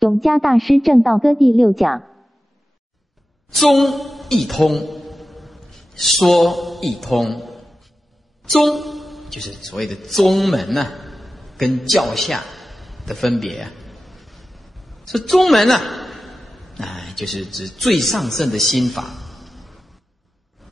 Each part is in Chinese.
永嘉大师正道歌第六讲，中一通，说一通，中就是所谓的宗门呐，跟教下的分别啊。说宗门呢，哎，就是指最上圣的心法，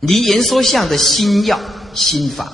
离言说相的心要心法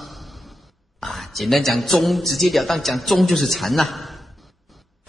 啊。简单讲，宗直截了当讲，宗就是禅呐。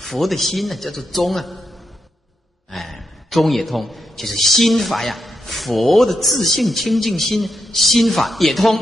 佛的心呢，叫做宗啊，哎，宗也通，就是心法呀。佛的自信清净心，心法也通，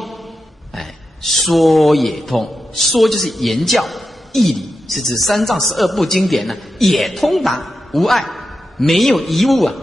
哎，说也通，说就是言教义理，是指三藏十二部经典呢，也通达无碍，没有遗误啊。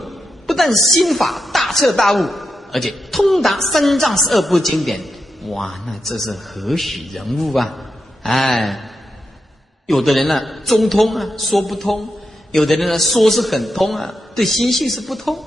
不但心法大彻大悟，而且通达三藏十二部经典，哇，那这是何许人物啊？哎。有的人呢，中通啊，说不通；有的人呢，说是很通啊，对心性是不通。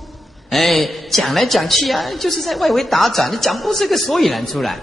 哎，讲来讲去啊，就是在外围打转，你讲不出个所以然出来。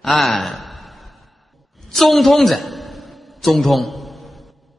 啊，中通者，中通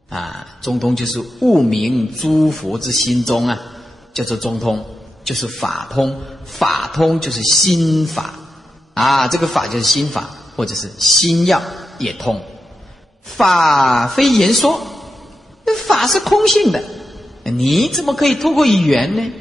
啊，中通就是悟明诸佛之心中啊，叫做中通，就是法通。法通就是心法啊，这个法就是心法，或者是心要也通。法非言说，那法是空性的，你怎么可以透过语言呢？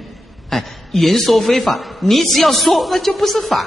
哎，言说非法，你只要说，那就不是法，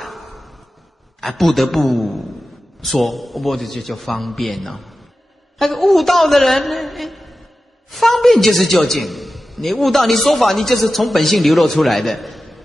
啊，不得不说，我就就就方便了。那个悟道的人呢？方便就是究竟。你悟道，你说法，你就是从本性流露出来的，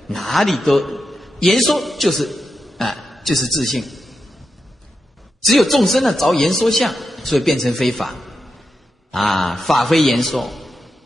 哪里都言说就是啊，就是自信。只有众生呢，着言说相。所以变成非法，啊，法非言说，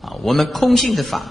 啊，我们空性的法，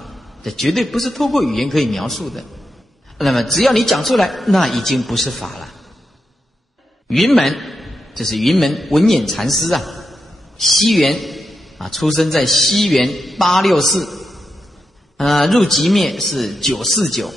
这绝对不是透过语言可以描述的。那么只要你讲出来，那已经不是法了。云门，就是云门文眼禅师啊，西元啊，出生在西元八六四，啊，入极灭是九四九。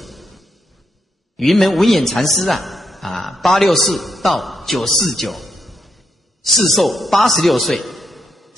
云门文眼禅师啊，啊，八六四到九四九。世寿八十六岁，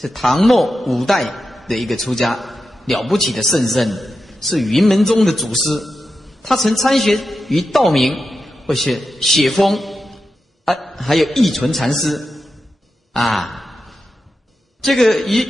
是唐末五代的一个出家，了不起的圣僧，是云门宗的祖师。他曾参学于道明，或是雪峰，啊，还有义存禅师，啊，这个于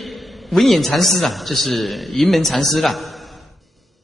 文眼禅师啊，就是云门禅师啦。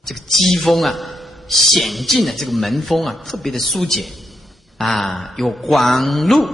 这个机锋啊，险峻的这个门风啊，特别的疏解，啊，有广路。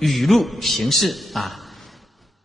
语录形式啊，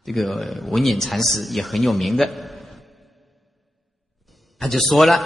这个文眼禅师也很有名的，他就说了：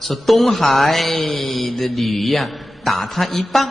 说东海的吕呀打他一棒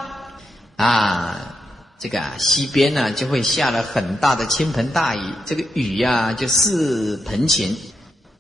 啊，这个西边呢就会下了很大的倾盆大雨，这个雨呀就似盆钱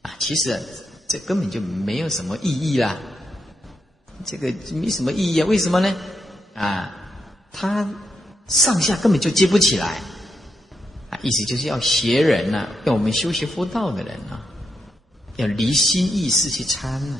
啊。其实这根本就没有什么意义啦，这个没什么意义啊？为什么呢？啊，他。上下根本就接不起来，啊，意思就是要学人呐，要我们修习佛道的人啊，要离心意识去参呢，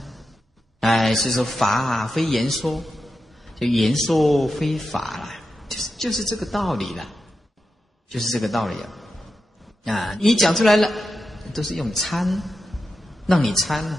哎，所以说法非言说，就言说非法了，就是就是这个道理了，就是这个道理啊，啊，你讲出来了，都是用参，让你参啊，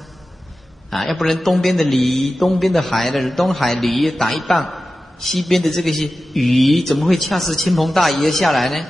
啊，要不然东边的鲤，东边的海的东海鲤打一棒。西边的这个些雨怎么会恰似倾盆大雨的下来呢？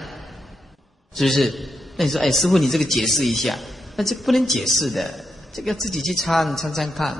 是不是？那你说，哎，师傅，你这个解释一下。那这不能解释的，这个要自己去参参参看，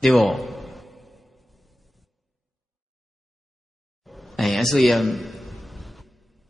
对不？哎呀，所以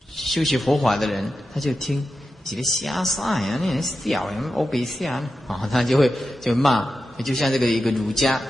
修习佛法的人，他就听几个瞎啥呀？那人笑呀，欧北下啊，他就会就骂，就像这个一个儒家，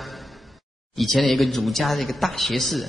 以前的一个儒家的一个大学士。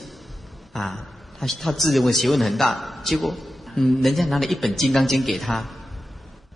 啊，他他自认为学问很大，结果，嗯，人家拿了一本《金刚经》给他，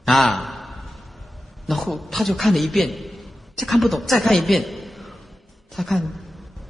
啊，然后他就看了一遍，再看不懂，再看一遍，他看，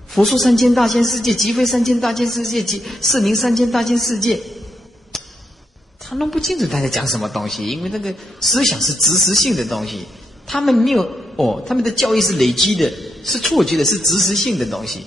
佛说三千大千世界，即非三千大千世界，即是名三千大千世界，他弄不清楚他在讲什么东西，因为那个思想是知识性的东西，他们没有哦，他们的教育是累积的，是错觉的，是知识性的东西。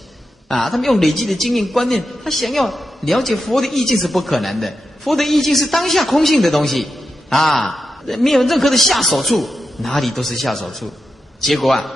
啊，他们用累积的经验观念，他想要了解佛的意境是不可能的。佛的意境是当下空性的东西，啊，没有任何的下手处，哪里都是下手处，结果啊，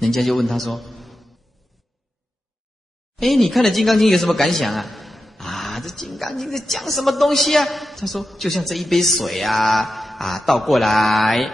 人家就问他说：“哎，你看了《金刚经》有什么感想啊？”啊，这《金刚经》在讲什么东西啊？他说：“就像这一杯水啊，啊，倒过来。”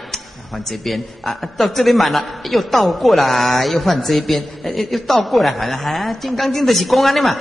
换这边啊，到这边满了，又倒过来，又换这边，又又倒过来，反正还《金刚经》的是公安的嘛，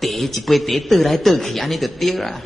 叠几杯叠得来得去，安尼就丢了。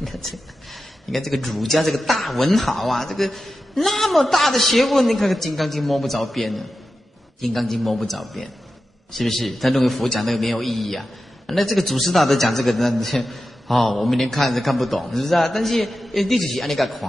你看这，你看这个儒家这个大文豪啊，这个那么大的学问，你看《金刚经》摸不着边呢，《金刚经》摸不着边，是不是？他认为佛讲那个没有意义啊？那这个祖师大德讲这个，那 哦，我们连看都看不懂，是不是啊？但是呃，你就是安尼个看。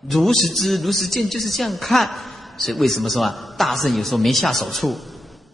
如实知，如实见，就是这样看。所以为什么说啊？大圣有时候没下手处，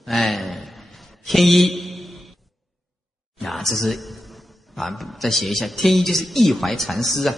哎，天一啊，这是啊，再写一下，天一就是意怀禅师啊，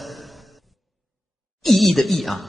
意义的意啊，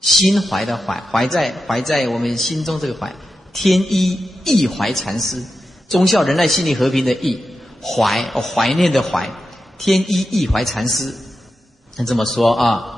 心怀的怀，怀在怀在我们心中这个怀，天一意怀禅师，忠孝仁爱心理和平的意，怀哦怀念的怀，天一意怀禅师，那这么说啊。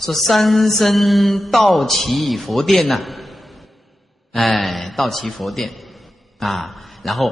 说三生道齐佛殿呐，哎，道齐佛殿啊，然后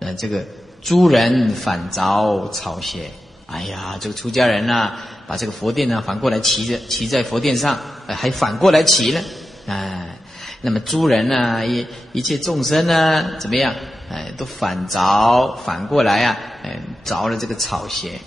呃，这个诸人反着草鞋，哎呀，这个出家人呐，把这个佛殿呢反过来骑着，骑在佛殿上，还反过来骑呢，哎，那么诸人呢，一一切众生呢，怎么样？哎，都反着，反过来啊，哎，着了这个草鞋，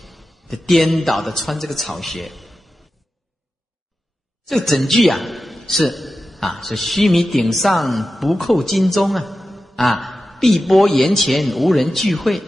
颠倒的穿这个草鞋。这整句啊，是啊，是须弥顶上不扣金钟啊，啊，碧波岩前无人聚会，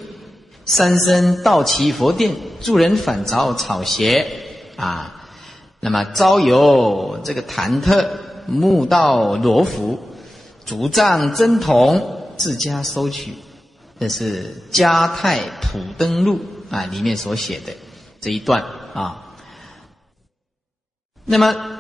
三生道齐佛殿，助人反着草鞋啊。那么朝有这个忐忑，暮到罗浮，竹杖真铜自家收取，这是《嘉泰普登录》啊里面所写的这一段啊。那么。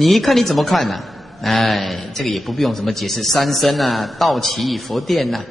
你看你怎么看呢？哎，这个也不必用什么解释。三生啊，道齐佛殿呐，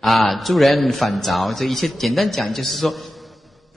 啊，诸人反着，这一切简单讲就是说，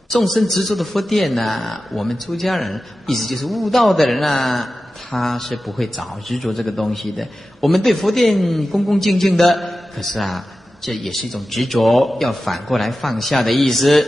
众生执着的佛殿呐，我们出家人，意思就是悟道的人啊，他是不会着执着这个东西的。我们对佛殿恭恭敬敬的，可是啊，这也是一种执着，要反过来放下的意思。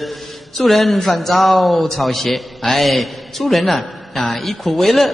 诸人反着草鞋，哎，诸人呢啊，以苦为乐。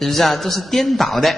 是不是啊？都是颠倒的，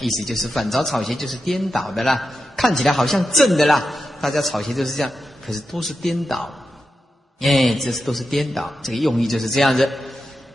意思就是反着草鞋就是颠倒的啦，看起来好像正的啦，大家草鞋就是这样，可是都是颠倒，哎，这是都是颠倒，这个用意就是这样子，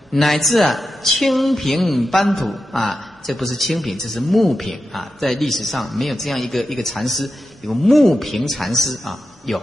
乃至啊清平班土啊，这不是清平，这是木平啊，在历史上没有这样一个一个禅师，有木平禅师啊，有。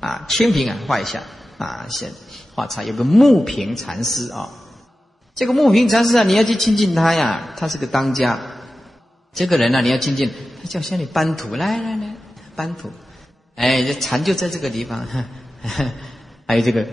啊清平啊画一下。啊，先画叉，有个木平禅师啊。这个木平禅师啊，你要去亲近他呀，他是个当家。这个人呢，你要亲近，他叫向你搬土，来来来，搬土。哎，这禅就在这个地方。还有这个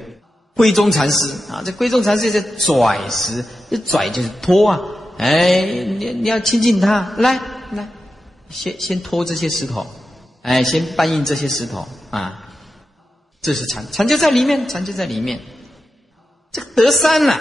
归宗禅师啊，这归宗禅师在拽石，这拽就是拖啊。哎，你你要亲近他，来来，先先拖这些石头，哎，先搬运这些石头啊。这是禅，禅就在里面，禅就在里面。这个德山呐。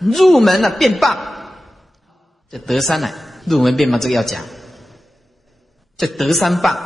入门了变棒，这德山呢？入门变棒这个要讲。这德山棒，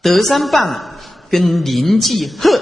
德山棒跟临济鹤，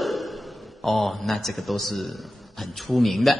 哦，那这个都是很出名的。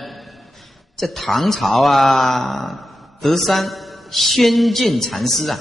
在唐朝啊，德山宣鉴禅师啊，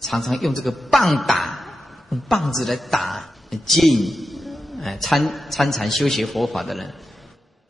常常用这个棒打，用棒子来打接引哎参参禅修学佛法的人。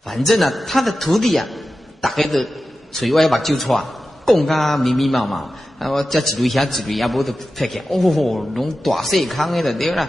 反正呢，他的徒弟啊。大概都嘴歪目睭啊，讲甲密密麻麻，啊，我这一类遐一类也无得拍起，哦，拢大细康的对啦。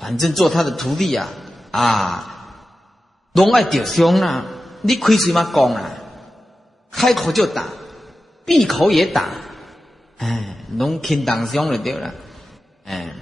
反正做他的徒弟啊，啊，拢爱着伤啊。你开嘴嘛讲啊，开口就打，闭口也打，哎，拢轻当伤了对了，哎，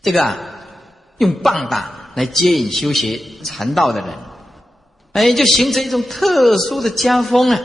这个啊，用棒打来接引修学禅道的人。哎，就形成一种特殊的家风啊！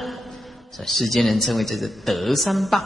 这世间人称为这是德三棒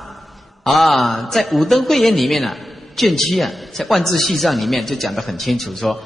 啊。在五灯会言里面呢，卷七啊，在万字系上里面就讲得很清楚，说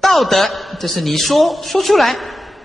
道德就是你说说出来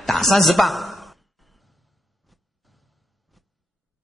打三十棒，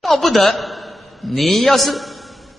道不得，你要是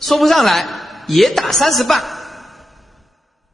说不上来也打三十棒。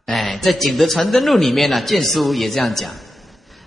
哎，在《景德传灯录》里面呢，建书也这样讲。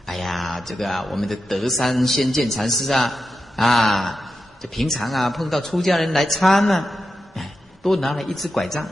哎呀，这个啊，我们的德山仙剑禅师啊，啊，这平常啊碰到出家人来参呢，哎，多拿了一支拐杖。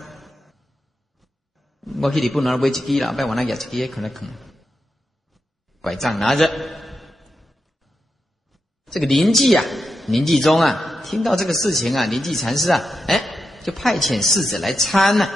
我去你不拿买一支了，别往那压一支可能坑。拐杖拿着。这个临济啊，临济宗啊，听到这个事情啊，临济禅师啊，哎，就派遣侍者来参了。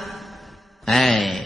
哎，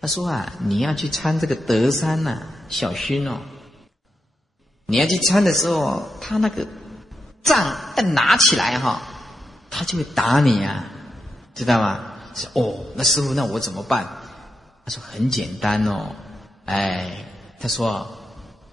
他说啊，你要去参这个德山呐，小勋哦，你要去穿的时候，他那个杖一拿起来哈，他就会打你啊，知道吗？说哦，那师傅，那我怎么办？他说很简单哦，哎，他说。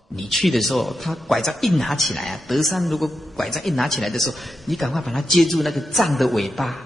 你去的时候，他拐杖一拿起来啊，德山如果拐杖一拿起来的时候，你赶快把它接住那个杖的尾巴，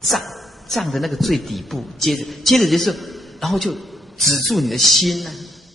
杖杖的那个最底部，接着接着就是，然后就止住你的心呢，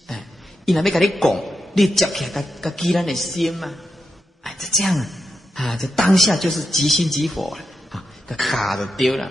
哎，一来没给你拱，你接起来，个个激燃的心嘛，哎，就这样啊，啊，这当下就是即心即火了，啊，个卡都丢了，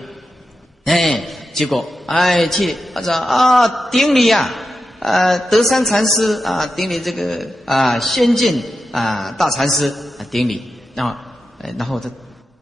哎，结果哎去，他说啊顶你呀。呃，德山禅师啊，顶礼这个啊，仙剑啊，大禅师啊，顶礼。然后，哎然后他，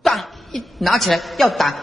当一拿起来要打，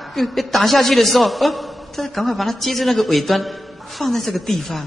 打下去的时候，呃，他赶快把它接着那个尾端，放在这个地方，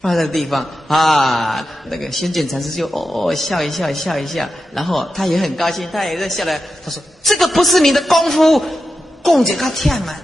放在地方啊。那个仙剑禅师就哦笑一笑，笑一笑，然后他也很高兴，他也在笑来。他说：“这个不是你的功夫，供着他跳嘛。”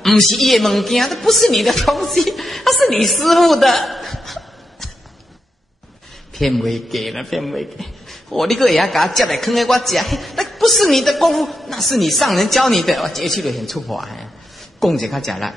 不是叶物件，这不是你的东西，那是你师傅的。骗未给了，骗未给。我那个也要给他接来坑给我讲，那不是你的功夫，那是你上人教你的。我接起来很出火，供着他讲了，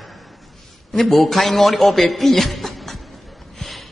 你不开我，你我别闭啊！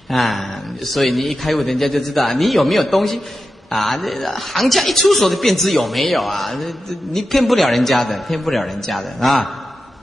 啊，所以你一开悟，人家就知道你有没有东西啊。行家一出手就便知有没有啊。这这你骗不了人家的，骗不了人家的啊。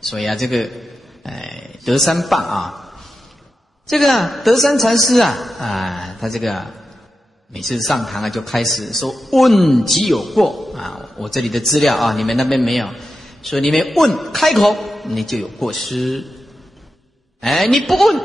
所以啊，这个，哎，德山棒啊，这个德山禅师啊，啊，他这个每次上堂啊，就开始说问即有过啊。我这里的资料啊，你们那边没有，所以你们问开口，你就有过失。哎，你不问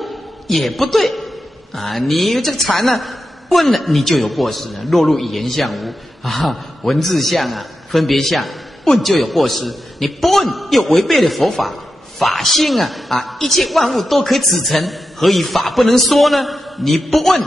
也不对啊。你这个禅呢，问了你就有过失了，落入语言相无啊，文字相啊，分别相。问就有过失，你不问又违背了佛法法性啊啊！一切万物都可以指成，何以法不能说呢？你不问，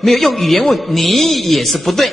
没有用语言问，你也是不对。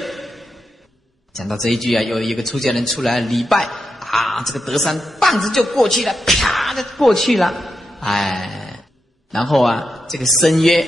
讲到这一句啊，有一个出家人出来礼拜啊，这个德山棒子就过去了，啪的过去了，哎，然后啊，这个僧约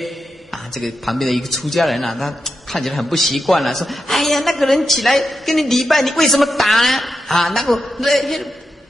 啊，这个旁边的一个出家人啊，他。看起来很不习惯了，说：“哎呀，那个人起来跟你礼拜，你为什么打呢？啊，那个那那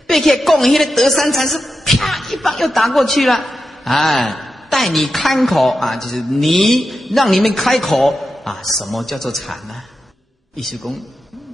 贝克贡，那个德山禅师啪一棒又打过去了。哎，待你开口啊，就是你让你们开口啊，什么叫做禅呢？意思公，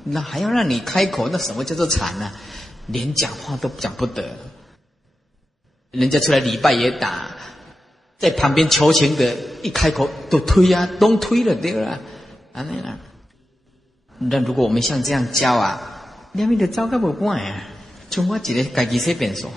那还要让你开口，那什么叫做禅呢？连讲话都讲不得，人家出来礼拜也打，在旁边求情的，一开口都推呀，都推了对了。”啊，那啦。那如果我们像这样教啊，两边都糟糕不惯呀。从我一个家己说便说，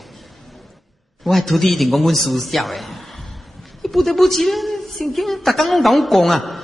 我徒弟一定讲阮师傅笑诶。你不得不起，圣经逐刚拢讲讲啊，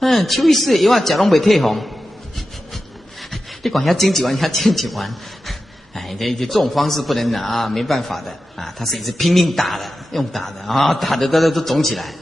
嗯，秋意思药啊，食拢未退红。你管遐经济完，遐经济完，哎，这这种方式不能拿啊，没办法的啊，他是一直拼命打的，用打的啊，打的大家都肿起来。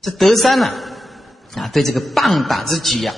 这德山呐。啊，对这个棒打之举呀，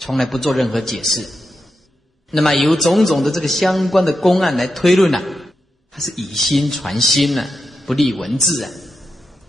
从来不做任何解释。那么由种种的这个相关的公案来推论呢，他是以心传心呢，不立文字啊，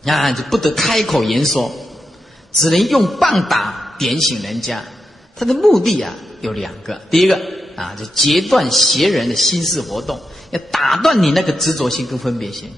那就不得开口言说，只能用棒打点醒人家。他的目的啊有两个，第一个啊就截断邪人的心事活动，要打断你那个执着性跟分别心，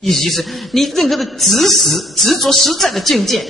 意思就是你任何的执实执着实在的境界。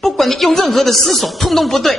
不管你用任何的思索，通通不对，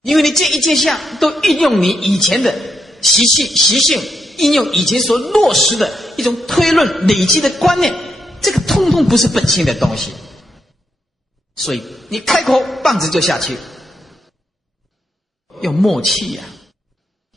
因为你这一件项都运用你以前的习性、习性，应用以前所落实的一种推论、累积的观念，这个通通不是本性的东西，所以你开口棒子就下去，要默契呀，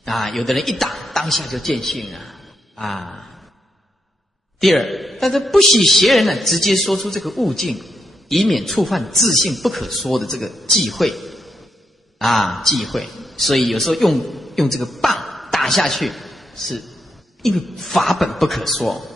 啊，有的人一打当下就见性了啊。第二，但是不许邪人呢直接说出这个悟境，以免触犯自信不可说的这个忌讳啊忌讳。所以有时候用用这个棒打下去，是因为法本不可说，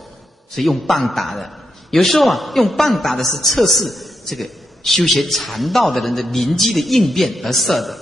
所以用棒打的。有时候啊，用棒打的是测试这个修学禅道的人的灵机的应变而设的，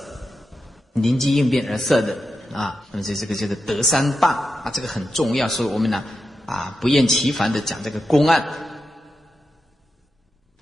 灵机应变而设的啊。那么这这个叫做德三棒啊，这个很重要，所以我们呢啊不厌其烦的讲这个公案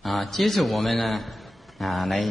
啊。接着我们呢啊来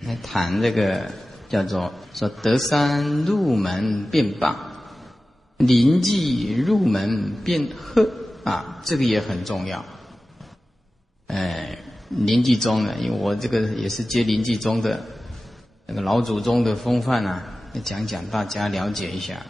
来谈这个叫做说德三入门变棒，灵机入门变鹤啊，这个也很重要。哎，临济宗呢？因为我这个也是接临济宗的那个老祖宗的风范啊，讲讲大家了解一下。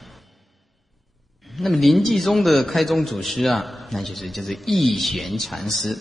那么临济宗的开宗祖师啊，那就是就是义玄禅师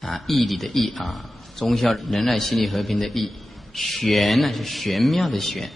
啊，义理的义啊，忠孝仁爱心理和平的义，玄呢是玄妙的玄，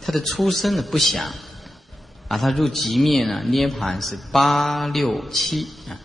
他的出生呢不详啊，他入极灭呢涅盘是八六七啊，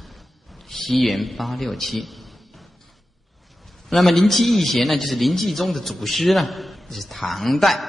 西元八六七。那么灵气义贤呢，就是灵济宗的祖师了是唐代，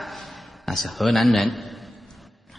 啊是河南人，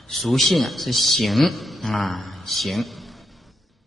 俗姓啊是行啊行，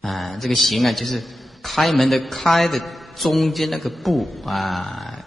啊这个行啊就是开门的开的中间那个部啊，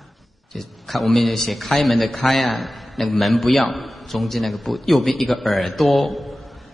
就开我们写开门的开啊，那个门不要中间那个部，右边一个耳朵，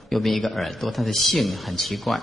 右边一个耳朵，他的姓很奇怪，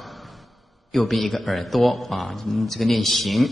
右边一个耳朵啊，这个念行。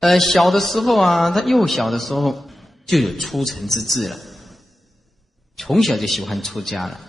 呃，小的时候啊，他幼小的时候就有出尘之志了，从小就喜欢出家了。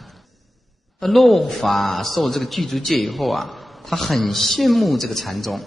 落法受这个具足戒以后啊，他很羡慕这个禅宗，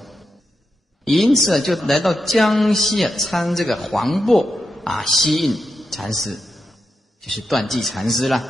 因此就来到江西啊参这个黄檗啊西印禅师，就是断际禅师了。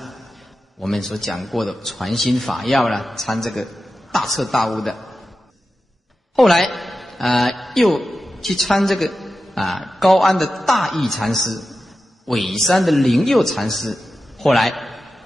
我们所讲过的传心法要了，参这个大彻大悟的。后来啊又。去参这个啊，高安的大义禅师，尾山的灵佑禅师，后来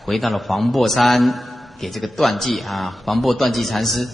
回到了黄檗山，给这个断际啊，黄檗断际禅师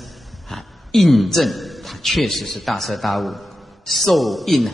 啊印证他确实是大彻大悟，受印啊，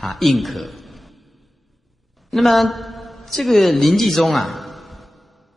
啊印可。那么这个临济宗啊，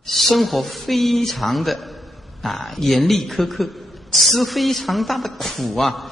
生活非常的啊严厉苛刻，吃非常大的苦啊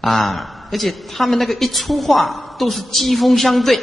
啊。而且他们那个一出话都是机锋相对，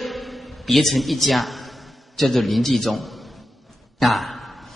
别成一家，叫做临济宗，啊，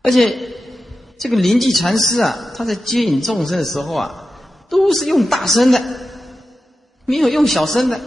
而且这个临济禅师啊，他在接引众生的时候啊，都是用大声的，没有用小声的，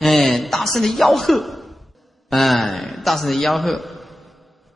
哎，大声的吆喝，哎，大声的吆喝，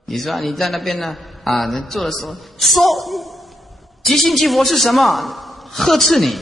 你说你在那边呢啊，坐的时候说，即心即佛是什么？呵斥你。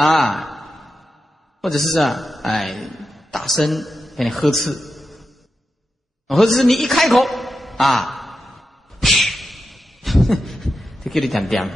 啊，或者是啊，哎，大声给你呵斥，或者是你一开口啊，就给你讲讲。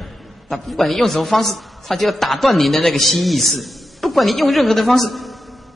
那不管你用什么方式，他就要打断你的那个心意识。不管你用任何的方式，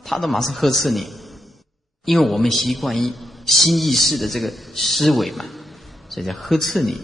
他都马上呵斥你，因为我们习惯于新意识的这个思维嘛，所以叫呵斥你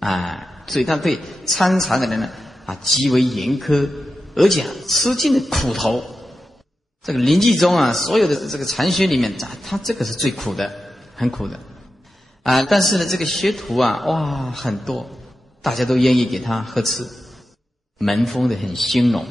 啊。所以他对参禅的人呢啊极为严苛。而且吃尽了苦头，这个临济宗啊，所有的这个禅学里面，他他这个是最苦的，很苦的，啊，但是呢，这个学徒啊，哇，很多，大家都愿意给他呵斥，门风的很兴隆，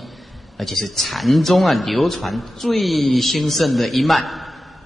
而且是禅宗啊流传最兴盛的一脉，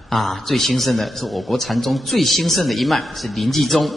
啊，最兴盛的是我国禅宗最兴盛的一脉是临济宗，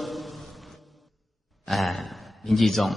哎，临济宗，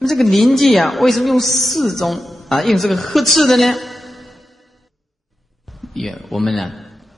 那这个临济啊，为什么用四宗？啊，用这个呵斥的呢？也我们呢，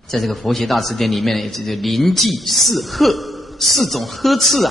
在这个佛学大辞典里面呢，这就临济四呵四种呵斥啊。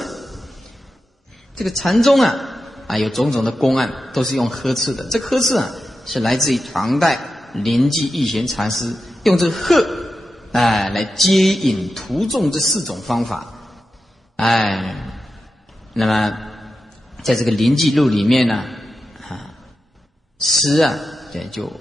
这个禅宗啊，啊有种种的公案，都是用呵斥的。这呵斥啊，是来自于唐代临济义贤禅师用这个呵，哎，来接引徒众这四种方法。哎，那么在这个临济录里面呢。诗啊，对，就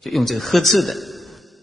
就用这个呵斥的，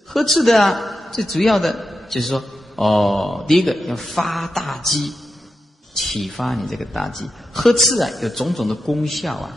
呵斥的啊，最主要的就是说，哦，第一个要发大机，启发你这个大机。呵斥啊，有种种的功效啊。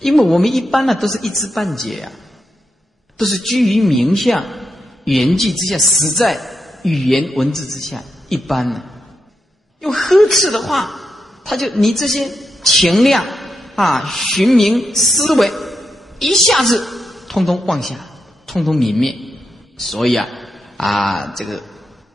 因为我们一般呢，都是一知半解啊，都是居于名相、缘句之下，死在语言文字之下。一般呢，用呵斥的话，他就你这些情量啊、寻名思维，一下子通通忘下，通通泯灭。所以啊，啊，这个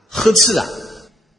呵斥啊，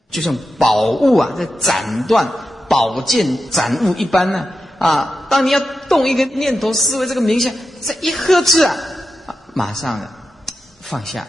就像宝物啊，在斩断宝剑斩物一般呢。啊，当你要动一个念头、思维，这个冥想，这一呵斥啊，马上放下，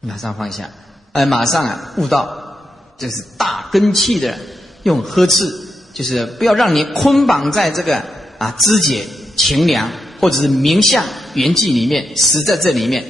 马上放下，哎，马上啊悟到，这是大根气的用呵斥，就是不要让你捆绑在这个啊肢解情凉或者是名相缘记里面，死在这里面，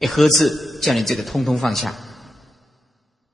一呵斥叫你这个通通放下。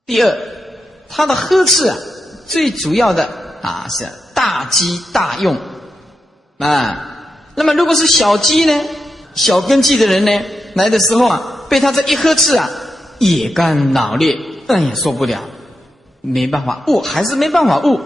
第二，他的呵斥啊，最主要的啊是。大机大用啊，那么如果是小机呢？小根气的人呢，来的时候啊，被他这一呵斥啊，也干脑裂，哎呀受不了，没办法悟，还是没办法悟，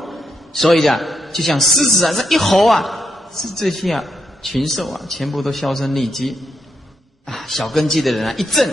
所以啊，就像狮子啊，这一吼啊，是这些啊群兽啊，全部都销声匿迹啊。小根基的人啊，一震，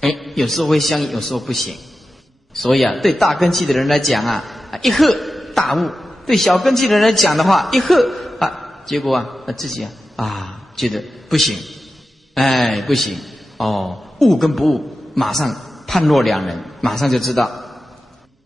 哎，有时候会相应，有时候不行，所以啊，对大根基的人来讲啊，一喝大悟。对小根基的人来讲的话，一喝啊，结果啊，那自己啊啊觉得不行，哎不行哦，悟跟不悟马上判若两人，马上就知道。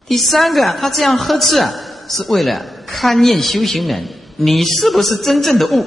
第三个，他这样呵斥啊，是为了勘验修行人，你是不是真正的悟？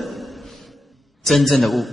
真正的悟，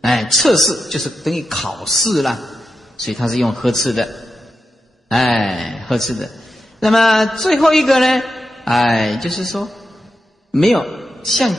哎，测试就是等于考试了，所以他是用呵斥的，哎，呵斥的。那么最后一个呢？哎，就是说，没有像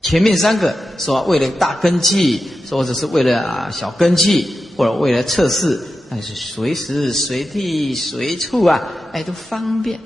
前面三个说为了大根基，或者是为了啊小根基，或者为了测试，那是随时随地随处啊，哎都方便，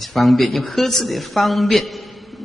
方便用呵斥的方便，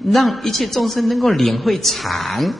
让一切众生能够领会禅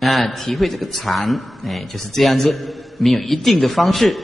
啊，体会这个禅，哎就是这样子，没有一定的方式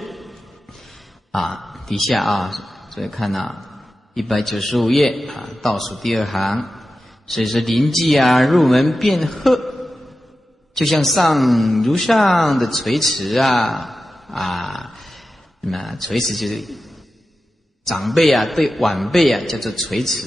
啊，底下啊，所以看呐。一百九十五页啊，倒数第二行，所以说临济啊，入门便喝，就像上如上的垂池啊啊，那么垂池就是长辈啊对晚辈啊叫做垂池。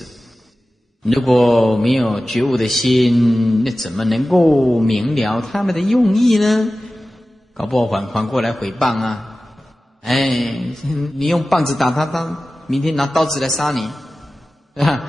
如果没有觉悟的心，那怎么能够明了他们的用意呢？搞不好反反过来诽谤啊！哎，你用棒子打他，他。明天拿刀子来杀你，对吧？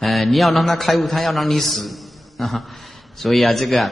呃，你要让他开悟，他要让你死啊！所以啊，这个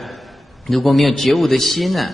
如果没有觉悟的心呢，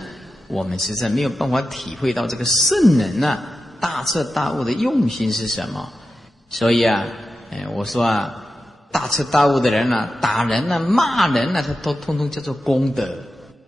我们实在没有办法体会到这个圣人呐大彻大悟的用心是什么。所以啊，哎，我说啊，大彻大悟的人啊，打人啊、骂人啊，他都通通叫做功德，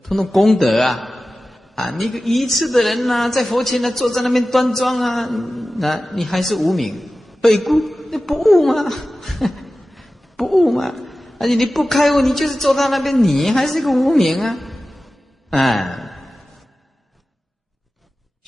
通通功德啊！啊，你个愚痴的人呐，在佛前呢坐在那边端庄啊，那你还是无名。北姑，你不悟吗？不悟吗？而且你不开悟，你就是坐在那边，你还是个无名啊！哎，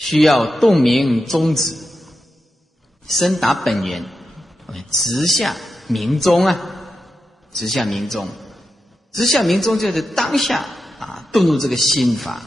需要洞明宗旨，深达本源，直下明宗啊！直下明宗，直下明宗就是当下啊，顿入这个心法，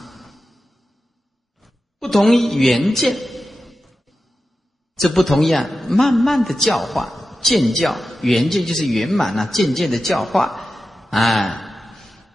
不同于原见。这不同样，慢慢的教化，渐教。圆渐就是圆满呐，渐渐的教化，哎，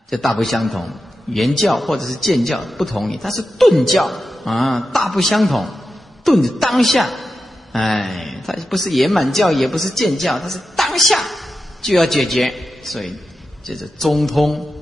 这大不相同。圆教或者是渐教不同，于。它是顿教。啊，大不相同。顿着当下，哎，他不是圆满教，也不是渐教，他是当下就要解决，所以就是中通。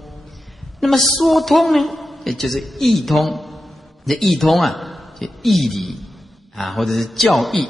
那么说通呢，也就是意通。这意通啊，就义理。啊，或者是教义，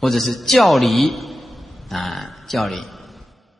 或者是教理，啊，教理，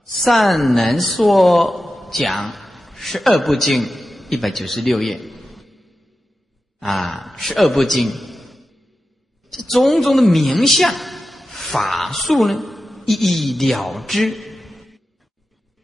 善能说讲十二部经一百九十六页，啊，十二部经，这种种的名相法术呢，一一了之，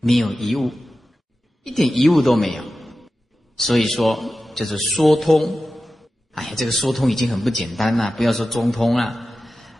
没有遗误，一点遗误都没有，所以说就是说通。哎呀，这个说通已经很不简单了，不要说中通了，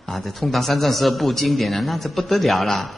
啊，这通达三藏十二部经典了，那这不得了了，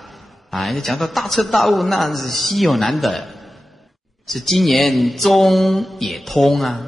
啊，讲到大彻大悟，那是稀有难得，是今年中也通啊，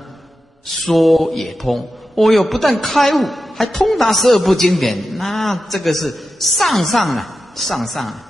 说也通。哦哟，不但开悟，还通达十二部经典，那这个是上上啊，上上啊，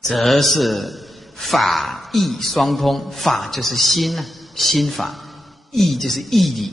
则是法义双通。法就是心啊，心法；义就是义理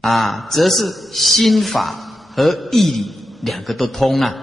啊，则是心法和义理两个都通了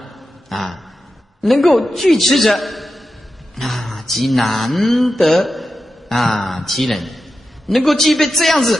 啊。能够具持者啊，极难得啊，其人能够具备这样子。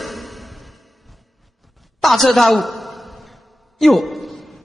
大彻大悟，又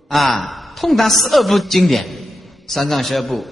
啊通达十二部经典，三藏十二部，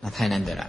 那太难得了。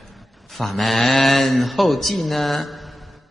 法门后继呢，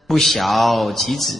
不小其子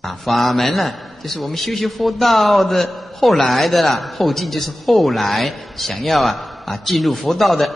啊。法门呢，就是我们修习佛道的后来的啦。后进就是后来想要啊啊进入佛道的，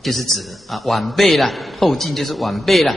就是指啊晚辈了。后进就是晚辈了。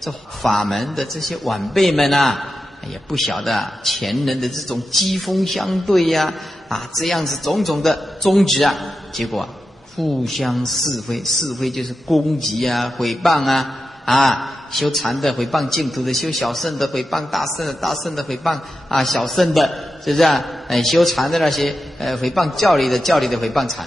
这法门的这些晚辈们啊。也不晓得前人的这种机锋相对呀，啊，这样子种种的宗旨啊，结果互相是非，是非就是攻击啊、诽谤啊，啊，修禅的诽谤净土的，修小圣的诽谤大圣的，大圣的诽谤啊小圣的，是不是啊？哎，修禅的那些呃诽谤教理的，教理的诽谤禅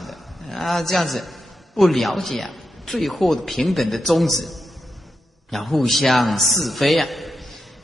的啊，这样子不了解啊，最后平等的宗旨，要互相是非呀。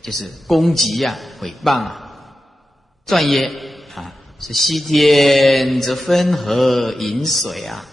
就是攻击呀，诽谤啊！转业啊，是西天则分河饮水啊，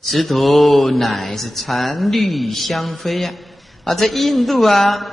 此土乃是禅律相飞呀！啊，在印度啊，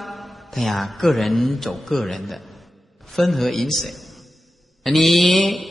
哎呀，个人走个人的，分河饮水，你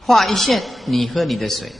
画一线，你喝你的水，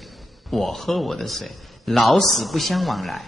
我喝我的水，老死不相往来。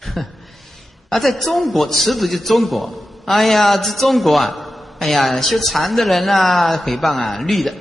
哼，而，在中国，此土就中国。哎呀，这中国啊，哎呀，修禅的人啊，诽谤啊，绿的，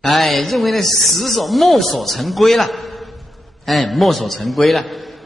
哎，认为呢，死守墨守成规了，哎，墨守成规了，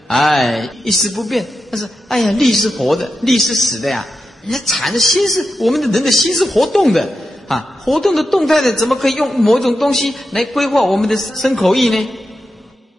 哎，一丝不变。但是，哎呀，力是活的，力是死的呀。人家禅的心是我们的人的心是活动的啊，活动的动态的，怎么可以用某种东西来规划我们的身口意呢？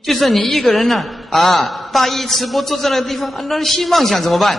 就算你一个人呢，啊，大意持钵坐在那个地方，啊，那心妄想怎么办？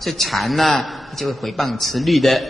这禅呢，就会诽谤持律的，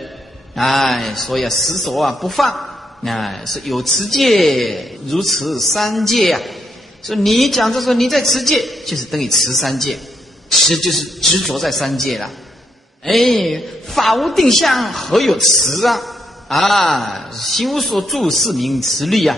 哎，所以啊，死守啊不放，啊，是有持戒如持三戒啊。说你讲这说你在持戒，就是等于持三戒，持就是执着在三戒了。哎，法无定向，何有持啊？啊，心无所住，是名持律啊。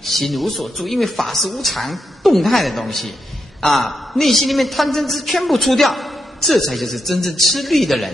心无所住，因为法是无常动态的东西啊，内心里面贪嗔痴全部除掉。这才就是真正吃律的人，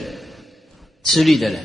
吃律的人，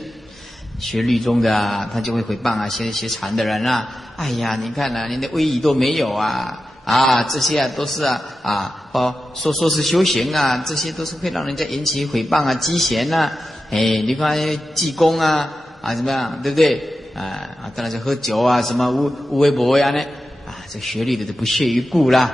学律宗的，他就会诽谤啊；学学禅的人啊，哎呀，你看呐，连的威仪都没有啊！啊，这些啊都是啊啊，哦，说说是修行啊，这些都是会让人家引起诽谤啊、讥嫌呐。哎，你看济公啊啊，怎么样，对不对？啊啊，当然是喝酒啊，什么无无为不为啊呢？啊，这学律的都不屑一顾啦，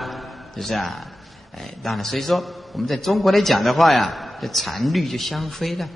是不是啊？哎，当然，所以说。我们在中国来讲的话呀，这禅律就相飞了，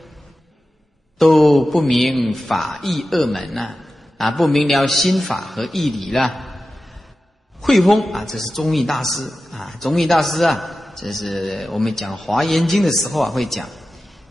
都不明法义二门呐，啊，不明了心法和义理了。慧峰啊，这是中义大师啊，中义大师啊，这是我们讲华严经的时候啊会讲，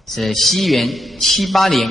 是西元七八零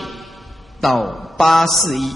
到八四一，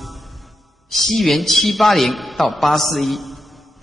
西元七八零到八四一，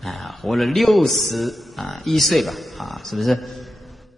啊，活了六十啊一岁吧，啊，是不是？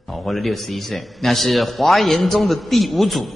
哦，活了六十一岁，那是华严宗的第五祖，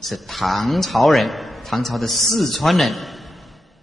是唐朝人，唐朝的四川人，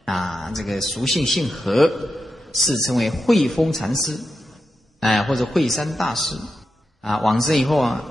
啊，这个俗姓姓何，世称为慧峰禅师，哎，或者惠山大师，啊，往生以后啊，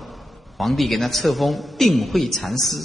皇帝给他册封定慧禅师，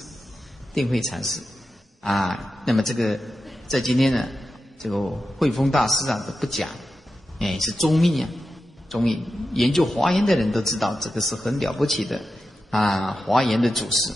定慧禅师，啊，那么这个在今天呢，这个慧峰大师啊都不讲，哎，是宗密啊。中医研究华严的人都知道，这个是很了不起的啊！华严的祖师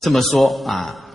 这么说啊，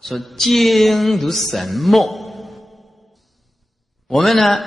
说经如神墨，我们呢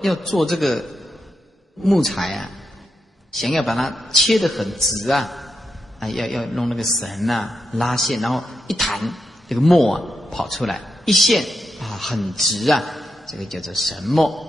要做这个木材啊，想要把它切得很直啊，啊，要要弄那个绳啊，拉线，然后一弹，这个墨啊跑出来，一线啊很直啊，这个叫做神墨。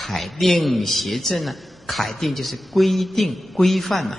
楷定邪正呢，楷定就是规定、规范嘛，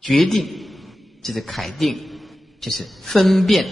决定就是楷定，就是分辨，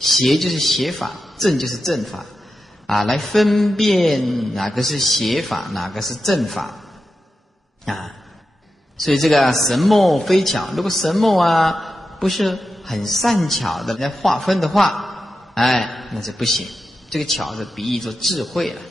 邪就是邪法，正就是正法，啊，来分辨哪个是邪法，哪个是正法，啊，所以这个神墨非巧，如果神墨啊不是很善巧的来划分的话，哎，那就不行。这个巧是比喻作智慧了。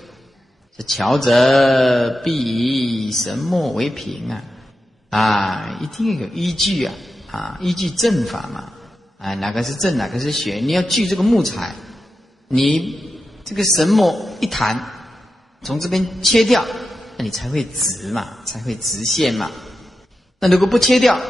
这巧者必以什么为凭啊，啊，一定要有依据啊，啊，依据正法嘛，啊，哪个是正，哪个是邪？你要锯这个木材，你这个神木一弹，从这边切掉，那你才会直嘛，才会直线嘛。那如果不切掉，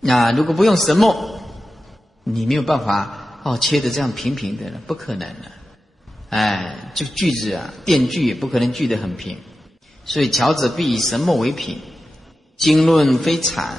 那如果不用神木，你没有办法哦，切的这样平平的了，不可能的。哎，这个句子啊，电锯也不可能锯得很平，所以巧者必以什么为品。经论非禅，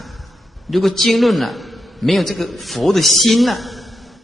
如果经论呢没有这个佛的心呢，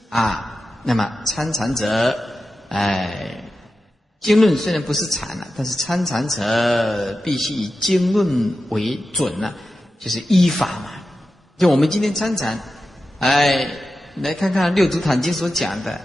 啊，那么参禅者，哎，经论虽然不是禅了，但是参禅者必须以经论为准呢，就是依法嘛。就我们今天参禅，哎，来看看六祖坛经所讲的。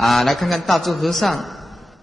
啊，来看看大周和尚《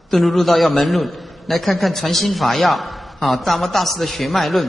顿入入道要门论》，来看看《传心法要》啊，《大摩大师的血脉论》，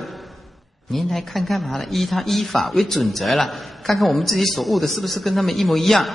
您来看看嘛，依他依法为准则了，看看我们自己所悟的是不是跟他们一模一样。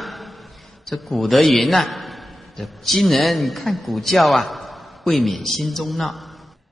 这古德云呐，这今人看古教啊，未免心中闹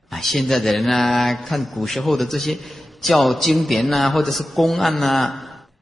啊。现在的人呢，看古时候的这些教经典呐，或者是公案呐，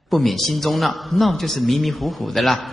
不免心中闹，闹就是迷迷糊糊的啦。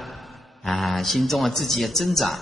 啊，心中啊自己也挣扎，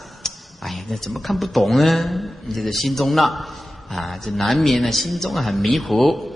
哎呀，那怎么看不懂呢？你这个心中闹啊，这难免呢，心中啊很迷糊。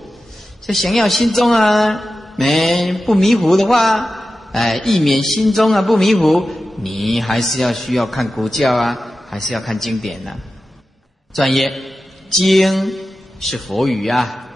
这想要心中啊没不迷糊的话，哎，避免心中啊不迷糊，你还是要需要看古教啊，还是要看经典呢。专业经是佛语啊，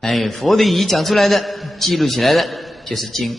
哎，佛的语讲出来的，记录起来的就是经。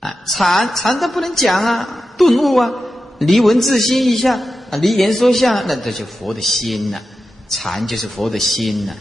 啊，禅禅它不能讲啊，顿悟啊，离文字心一下啊，离言说相，那这就佛的心呐。禅就是佛的心呐，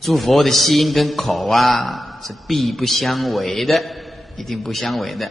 诸佛的心跟口啊是必不相违的，一定不相违的。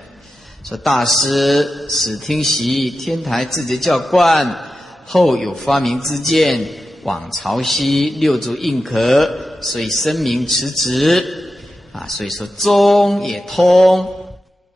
说大师始听习天台智觉教观，后有发明之见，往朝夕六祖印可，所以声名辞职啊。所以说中也通。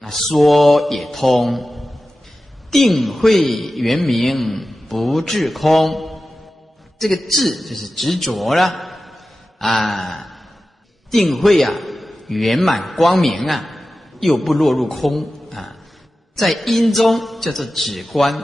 那说也通，定慧圆明不自空，这个智就是执着了啊。定慧啊，圆满光明啊，又不落入空啊。在因中叫做止观，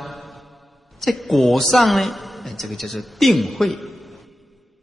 在果上呢，这个叫做定慧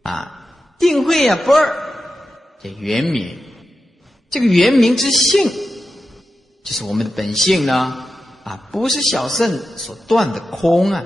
啊。定慧啊，不二叫圆明，这个圆明之性。就是我们的本性呢，啊，不是小圣所断的空啊，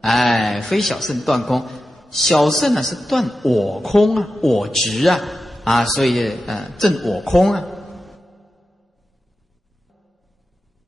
哎，非小圣断空，小圣呢是断我空啊，我执啊，啊，所以呃，证我空啊，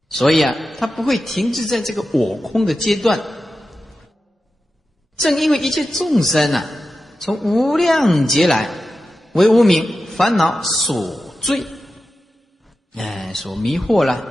所以啊，他不会停滞在这个我空的阶段。正因为一切众生啊，从无量劫来为无名烦恼所罪。哎，所迷惑了，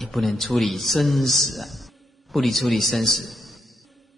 也不能处理生死啊！不理处理生死，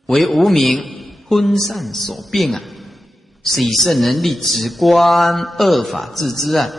为无名昏散所病啊！是以圣人立止观恶法治之啊，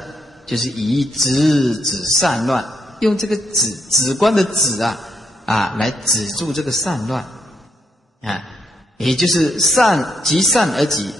就是以止止善乱，用这个止止观的止啊啊来止住这个善乱啊，也就是善即善而己，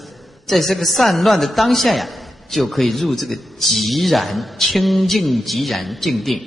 在这个善乱的当下呀。就可以入这个极然清净、极然静定，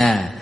哎，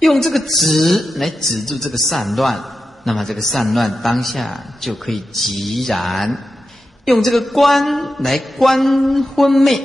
用这个止来止住这个散乱，那么这个散乱当下就可以即然；用这个观来观昏昧，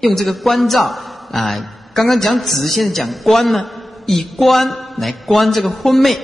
用这个观照啊，刚刚讲止，现在讲观呢，以观来观这个昏昧，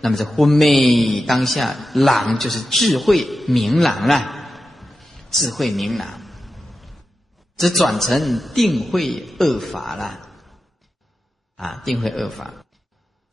那么这昏昧当下朗就是智慧明朗了，智慧明朗。这转成定慧恶法了，啊，定会恶法，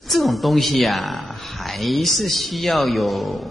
这种东西啊，还是需要有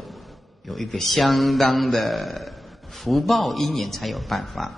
有一个相当的福报因缘才有办法。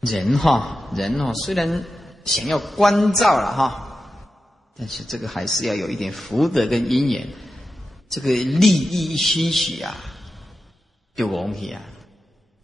人哈，人哦，虽然想要关照了哈，但是这个还是要有一点福德跟因缘，这个利益欣喜啊，就容易啊。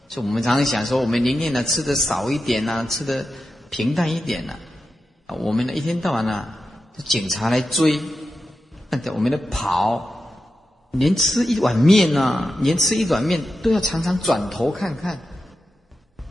所以我们常常想说，我们宁愿呢吃的少一点呐，吃的平淡一点呐，我们呢一天到晚呢，警察来追，那我们的跑，连吃一碗面呐，连吃一碗面都要常常转头看看。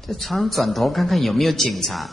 就常转头看看有没有警察。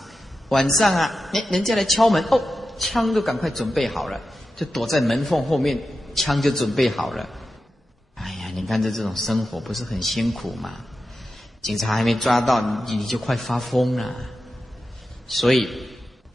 晚上啊，人人家来敲门，哦，枪都赶快准备好了，就躲在门缝后面，枪就准备好了。哎呀，你看这这种生活不是很辛苦吗？警察还没抓到你，你就快发疯了。所以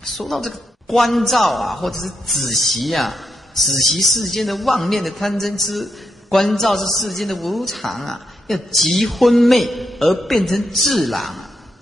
说到这个关照啊，或者是仔习啊，仔习世间的妄念的贪嗔痴，关照是世间的无常啊，要极昏昧而变成智朗。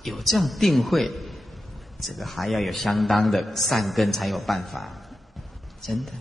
有这样定慧，这个还要有相当的善根才有办法，真的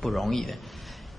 不容易的。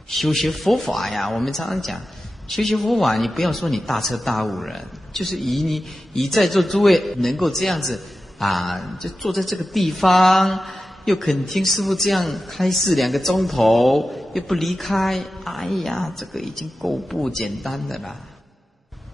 修学佛法呀，我们常常讲，修学佛法，你不要说你大彻大悟人，就是以你以在座诸位能够这样子啊，就坐在这个地方，又肯听师傅这样开示两个钟头，又不离开，哎呀，这个已经够不简单的了，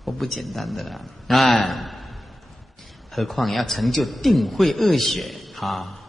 够不简单的了，哎。何况要成就定慧二学啊！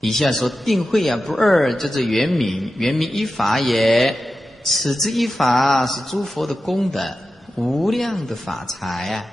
底下说定慧啊不二，叫做圆明，圆明一法也。此之一法是诸佛的功德，无量的法财啊，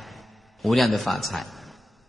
无量的法财，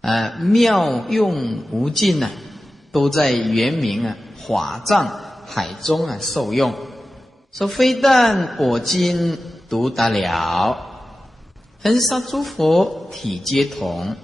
啊，妙用无尽呐，都在圆明啊法藏海中啊受用。说非但我今独达了，恒沙诸佛体皆同。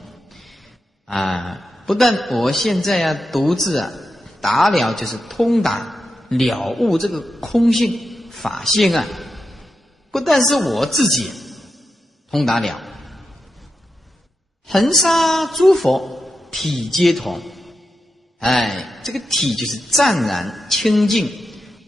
啊，不但我现在啊独自啊达了，就是通达了悟这个空性法性啊，不但是我自己通达了，恒沙诸佛体皆同，哎，这个体就是湛然清净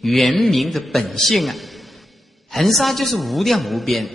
圆明的本性啊，恒沙就是无量无边，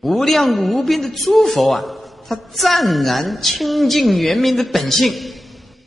无量无边的诸佛啊。他湛然清净圆明的本性，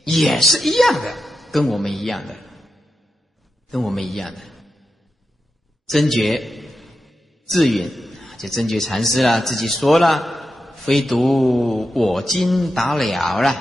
也是一样的，跟我们一样的，跟我们一样的。真觉智允，就真觉禅师啦，自己说了：“非独我今达了了，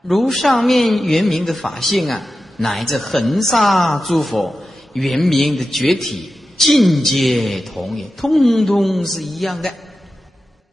如上面圆明的法性啊，乃至恒沙诸佛圆明的觉体，尽皆同也，通通是一样的，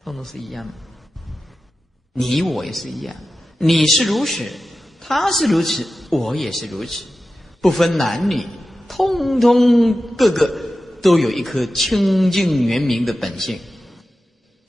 通通是一样的。”你我也是一样，你是如此，他是如此，我也是如此，不分男女，通通个个都有一颗清净圆明的本性。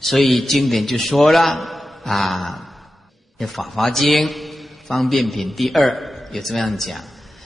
所以经典就说了啊，《法华经》方便品第二有这样讲，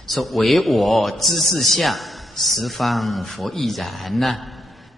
说唯我知识相，十方佛亦然呢。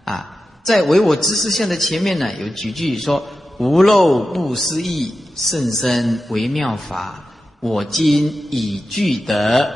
啊，在唯我知识相的前面呢，有几句说。无漏不思议，甚深微妙法。我今已具得，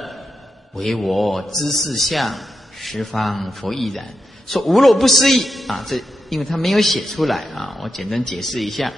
唯我知事相，十方佛亦然。说无漏不思议啊，这因为他没有写出来啊，我简单解释一下。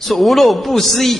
说无漏不思议，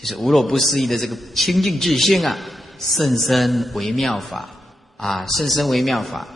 就是无漏不思议的这个清净智性啊，甚深微妙法啊，甚深微妙法。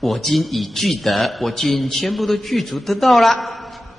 我今已具得，我今全部都具足得到了，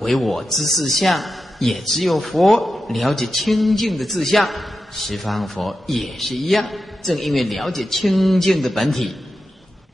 为我之事相。也只有佛了解清净的志向，十方佛也是一样。正因为了解清净的本体，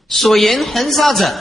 所言恒沙者，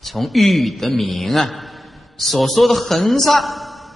从欲得名啊。所说的恒沙，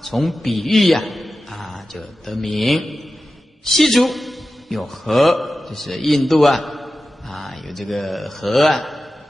从比喻呀啊就得名。西族有河，就是印度啊啊有这个河啊，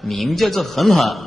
名叫做恒河。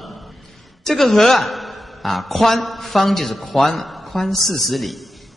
这个河啊啊宽方就是宽。宽四十里，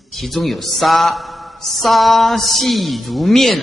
其中有沙，沙细如面，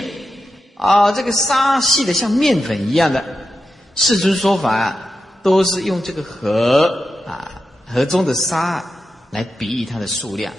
啊，这个沙细的像面粉一样的。世尊说法啊，都是用这个河啊，河中的沙来比喻它的数量。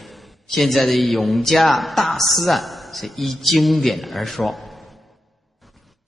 现在的永嘉大师啊，是依经典而说，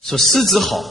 说狮子吼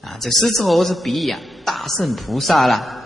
啊，这狮子吼是比喻啊，大圣菩萨啦，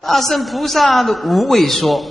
大圣菩萨的无畏说。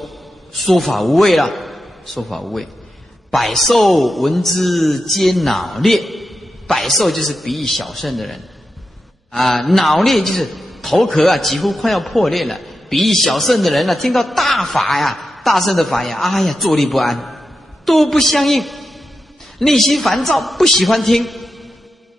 说法无畏了，说法无畏。百兽闻之皆脑裂，百兽就是比喻小圣的人，啊，脑裂就是头壳啊几乎快要破裂了。比喻小圣的人呢，听到大法呀、大圣的法呀，哎呀，坐立不安，都不相应，内心烦躁，不喜欢听，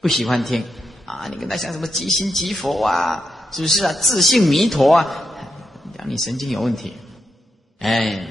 不喜欢听啊！你跟他讲什么即心即佛啊，是不是啊？自信弥陀啊，讲你神经有问题，哎，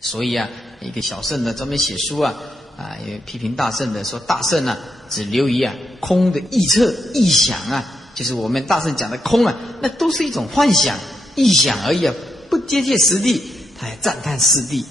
所以啊。一个小圣呢，专门写书啊，啊，也批评大圣的，说大圣呢，只流于啊空的臆测、臆想啊，就是我们大圣讲的空啊，那都是一种幻想、臆想而已啊，不接近实地。他还赞叹四谛，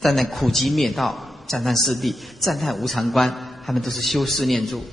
赞叹苦集灭道，赞叹四谛，赞叹无常观，他们都是修四念住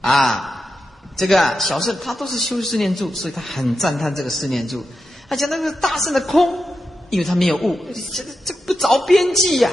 啊。这个小圣他都是修四念住，所以他很赞叹这个四念住。他讲那个大圣的空。因为他没有悟，这这不着边际呀！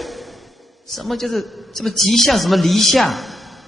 什么就是什么吉相，什么离相？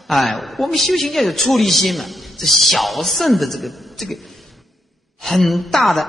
哎，我们修行要有出离心嘛。这小圣的这个这个很大的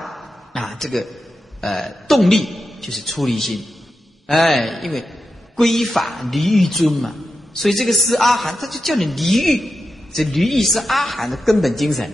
啊，这个呃动力就是出离心。哎，因为归法离欲尊嘛，所以这个是阿含，他就叫你离欲。这离欲是阿含的根本精神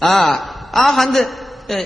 啊，阿含的呃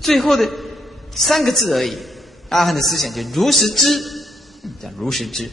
最后的三个字而已。阿含的思想就如实知，叫如实知，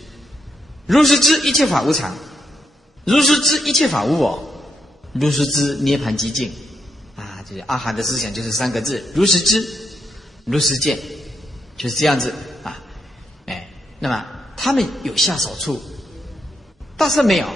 如实知一切法无常，如实知一切法无我，如实知涅盘寂静，就是阿含的思想就是三个字：如实知，如实见，就是这样子啊。哎，那么他们有下手处，大圣没有，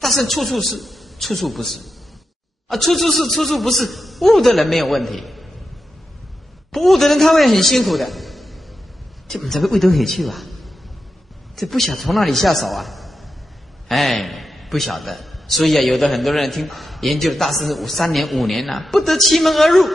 大圣处处是，处处不是，啊，处处是，处处不是。悟的人没有问题，不悟的人他会很辛苦的。这怎么会都可以去吧？这不想从哪里下手啊？哎，不晓得。所以啊，有的很多人听研究大师五三年五年了，不得其门而入。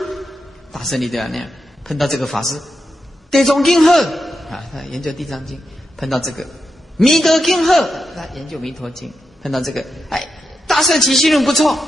大圣你都要那样，碰到这个法师，地藏经鹤啊，他研究地藏经，碰到这个弥陀经鹤，他研究弥陀经，碰到这个哎，大圣起心论不错，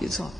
不错。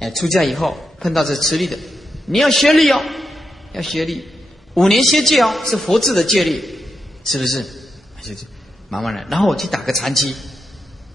哎，出家以后碰到这持力的，你要学力哦，要学力。五年歇戒哦，是佛制的戒律，是不是？就就慢慢来。然后我去打个禅期，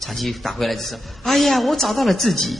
禅期打回来就说：“哎呀，我找到了自己，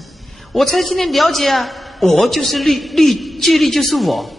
我才今天了解啊，我就是律律戒律就是我，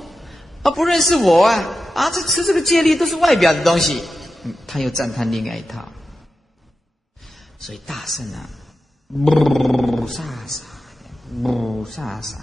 啊不认识我啊啊！这吃这个戒律都是外表的东西。”，他又赞叹另外一套。所以大圣啊，无啥啥，无啥啥，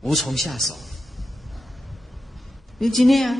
无从下手。你今天啊，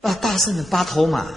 啊，大圣的八头马，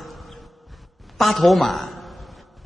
八头马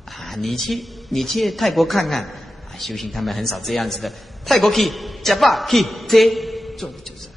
啊，你去你去泰国看看啊，修行他们很少这样子的。泰国去，假发去，这做的就是，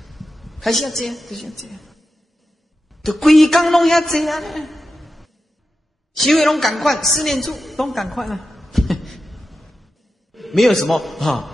还是要这样，就像这样，都规刚弄下这样呢。修为拢赶快，思念住拢赶快了，没有什么哈，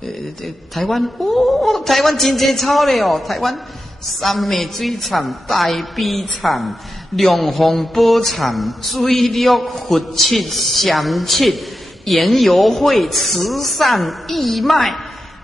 呃，这台湾哦，台湾经济超的哦，台湾。三昧水产、大悲产、两方波产、水陆佛七、相七、言游会、慈善义卖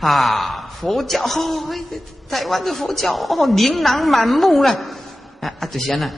啊！佛教哦，台湾的佛教哦，琳琅满目了。啊啊，这些呢，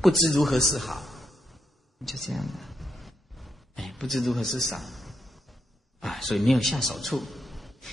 不知如何是好，就这样的。哎，不知如何是好啊，所以没有下手处。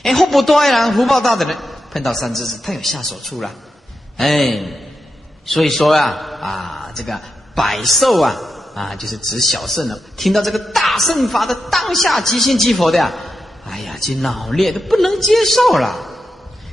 哎，福不多的人，福报大的人。碰到三只是他有下手处了，哎，所以说呀，啊，这个百兽啊，啊，就是指小圣了。听到这个大圣法的当下即心即佛的呀，哎呀，这脑裂都不能接受了，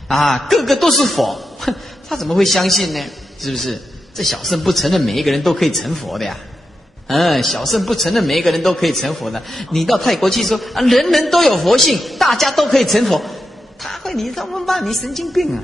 啊，个个都是佛，他怎么会相信呢？是不是？这小圣不承认每一个人都可以成佛的呀？嗯，小圣不承认每一个人都可以成佛的。你到泰国去说啊，人人都有佛性，大家都可以成佛。他会，你他妈骂你神经病啊！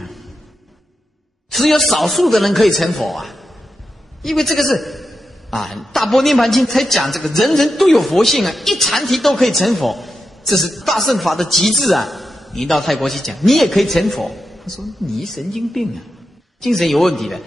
只有少数的人可以成佛啊，因为这个是啊，《大波涅盘经》才讲这个人人都有佛性啊，一禅题都可以成佛，这是大圣法的极致啊！你到泰国去讲，你也可以成佛。他说你神经病啊，精神有问题的。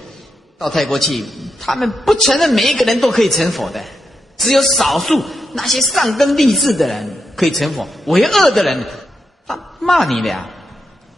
到泰国去，他们不承认每一个人都可以成佛的，只有少数那些善根立志的人可以成佛，为恶的人他骂你的呀。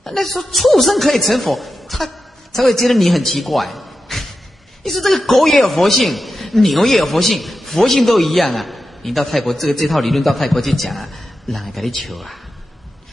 那说畜生可以成佛，他才会觉得你很奇怪。你说这个狗也有佛性，牛也有佛性，佛性都一样啊。你到泰国，这个这套理论到泰国去讲啊，人会跟你笑啊。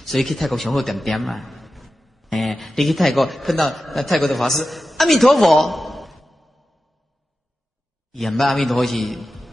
所以去泰国上好点点嘛。哎，你去泰国碰到那泰国的法师，阿弥陀佛，演吧阿弥陀佛是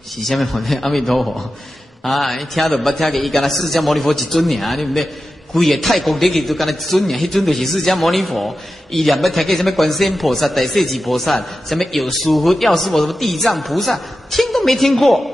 是下面念阿弥陀佛啊，听都不听个，伊跟他释迦牟尼佛一尊尔，对不对？规个泰国你去都跟他尊尔，迄尊就是释迦牟尼佛。伊两不听个什么观世音菩萨、大势至菩萨，什么有师佛、药师佛、什么地藏菩萨，听都没听过。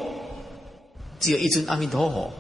只有一尊阿弥陀佛，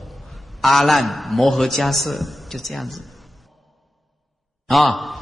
阿难摩诃迦叶，就这样子啊。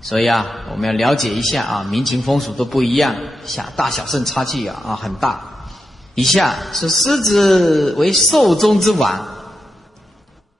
所以啊，我们要了解一下啊，民情风俗都不一样，下大小圣差距啊啊很大。以下是狮子为兽中之王，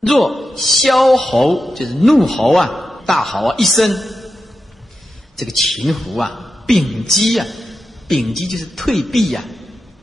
若枭猴就是怒吼啊，大吼啊一声，这个秦狐啊，屏击啊，屏击就是退避呀，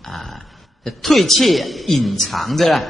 啊。退怯隐藏着了，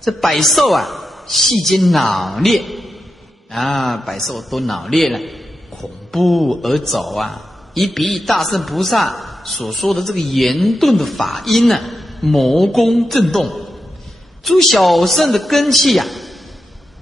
这百兽啊，细间脑裂啊，百兽都脑裂了，恐怖而走啊，以比喻大圣菩萨所说的这个言顿的法音呢，魔功震动，诸小圣的根器呀，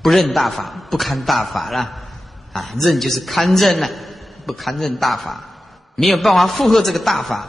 不认大法，不堪大法了啊，认就是堪认了，不堪认大法，没有办法负荷这个大法，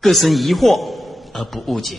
各生疑惑。而不误解，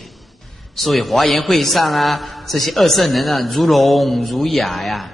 所以华严会上啊，这些二圣人啊，如聋如哑呀，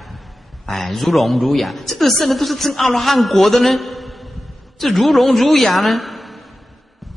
哎，如聋如哑，这二圣人都是证阿罗汉果的呢。这如聋如哑呢，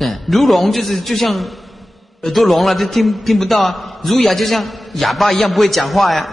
嗯，如聋就是就像耳朵聋了就听听不到啊，儒雅就像哑巴一样不会讲话呀。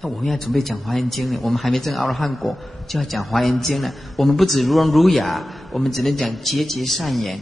那我们要准备讲华严经呢，我们还没证阿罗汉果，就要讲华严经了。我们不止如聋如哑，我们只能讲节节善言。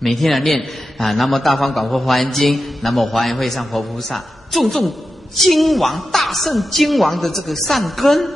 每天来念啊，南无大方广佛华严经，南无华严会上佛菩萨，种种经王大圣经王的这个善根，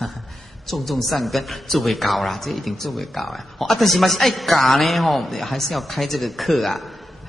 种种善根，智慧高啦，这一定智慧高啊！哦啊，但是嘛是爱嘎呢吼，还是要开这个课啊，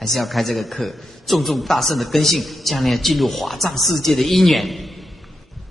还是要开这个课，重重大圣的根性，将来进入华藏世界的因缘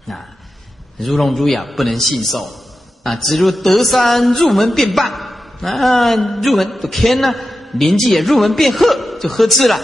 啊，如聋如哑，不能信受啊，只如德山入门便棒啊，入门都天呢。年纪也入门便喝，就喝斥了。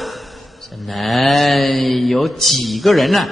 能有几个人呢？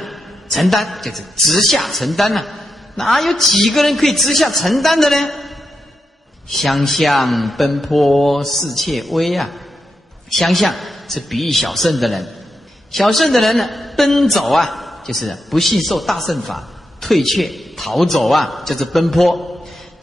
承担就是直下承担呢？哪有几个人可以直下承担的呢？相向奔波世切微啊！相向是比喻小圣的人，小圣的人呢，奔走啊，就是不信受大圣法，退却逃走啊，叫做奔波。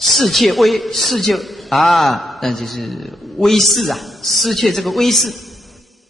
似切微，似就啊，那就是威势啊。失去这个威势，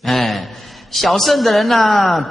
哎，小圣的人呢，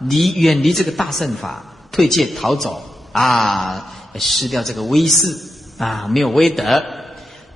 离远离这个大圣法，退却逃走啊，失掉这个威势啊，没有威德。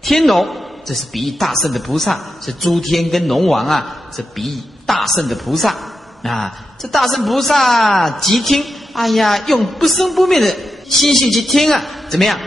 天龙，这是比喻大圣的菩萨，是诸天跟龙王啊，这比喻大圣的菩萨啊。这大圣菩萨即听，哎呀，用不生不灭的心性去听啊，怎么样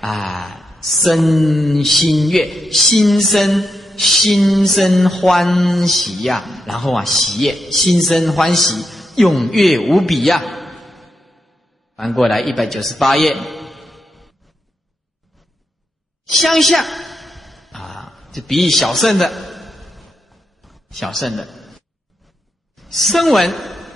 啊？身心悦，心生。心生欢喜呀，然后啊，喜悦，心生欢喜，踊跃无比呀。翻过来一百九十八页，相向，就比喻小圣的，小圣的声闻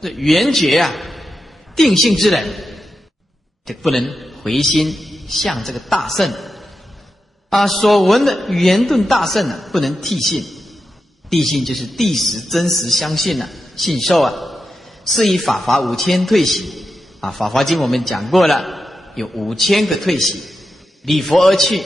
的圆觉啊，定性之人，就不能回心向这个大圣。啊，所闻的圆顿大圣呢，不能替信，地信就是地实真实相信了，信受啊，是以法华五千退洗啊，法华经我们讲过了，有五千个退洗，礼佛而去，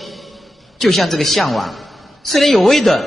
就像这个向往，虽然有威德，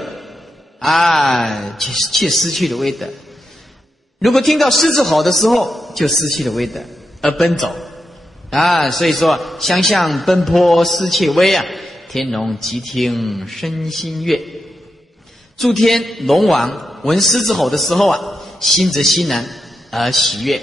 啊，却却失去了威德。如果听到狮子吼的时候，就失去了威德而奔走，啊，所以说相向奔波失去威啊。天龙即听身心悦，诸天龙王闻狮子吼的时候啊，心则欣然而喜悦，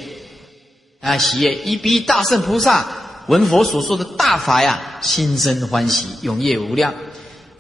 啊喜悦！一逼大圣菩萨闻佛所说的大法呀，心生欢喜，永业无量。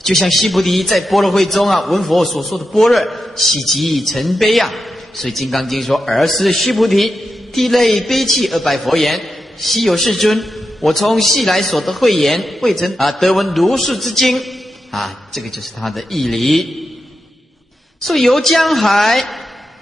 就像须菩提在般若会中啊，闻佛所说的般若，喜极成悲啊。所以《金刚经》说：“尔时须菩提涕泪悲泣而拜佛言：昔有世尊。”我从昔来所得慧言，未曾啊得闻如是之经啊，这个就是他的义理。说游江海，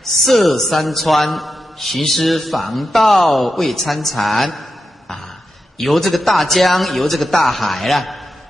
涉山川，寻师访道，未参禅啊！游这个大江，游这个大海啦。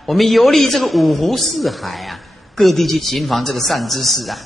我们游历这个五湖四海啊，各地去寻访这个善知识啊。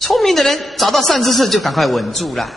聪明的人找到善知识就赶快稳住了，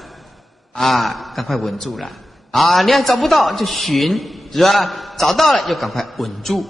啊，赶快稳住了啊！你还找不到就寻，是吧？找到了就赶快稳住。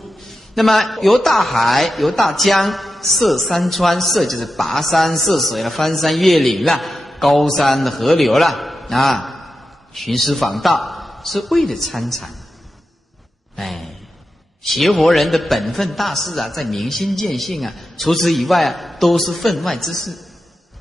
那么游大海，游大江。涉山川，涉就是跋山涉水了，翻山越岭了，高山的河流了啊！寻师访道是为了参禅。哎，学佛人的本分大事啊，在明心见性啊。除此以外啊，都是分外之事。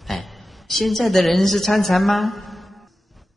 哎，现在的人是参禅吗？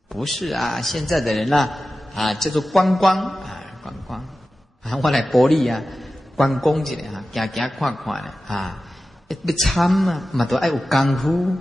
不是啊，现在的人呢啊，叫做观光啊，观光啊，我来玻璃啊。关公一下啊，行行看看的啊，要参嘛，嘛都爱有功夫。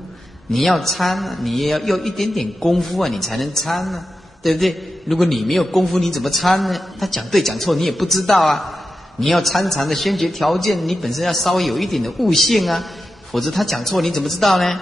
你要参，你也要有一点点功夫啊，你才能参呢，对不对？如果你没有功夫，你怎么参呢？他讲对讲错，你也不知道啊。你要参禅的先决条件，你本身要稍微有一点的悟性啊，否则他讲错，你怎么知道呢？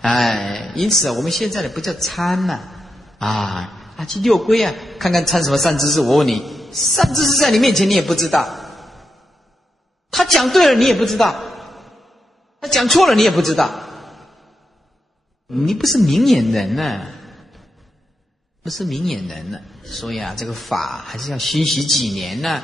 哎，因此，我们现在的不叫参呐，啊，啊去六归啊，看看参什么善知识。我问你，善知识在你面前，你也不知道。他讲对了，你也不知道；他讲错了，你也不知道。你不是明眼人呢，不是明眼人呢。所以啊，这个法还是要熏习几年呢，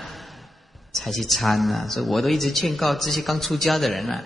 才去参呢。所以我都一直劝告这些刚出家的人啊，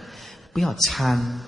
不要参，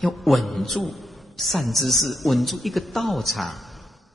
要稳住善知识，稳住一个道场。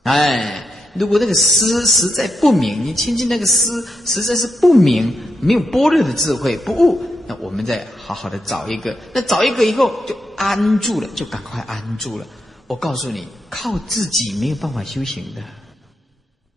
哎，如果那个师实在不明，你亲近那个师实在是不明，没有般若的智慧，不悟。那我们再好好的找一个，那找一个以后就安住了，就赶快安住了。我告诉你，靠自己没有办法修行的，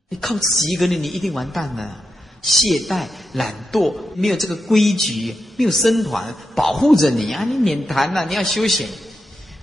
你靠自己一个人，你一定完蛋了。懈怠、懒惰，没有这个规矩，没有僧团保护着你啊，你免谈了。你要修行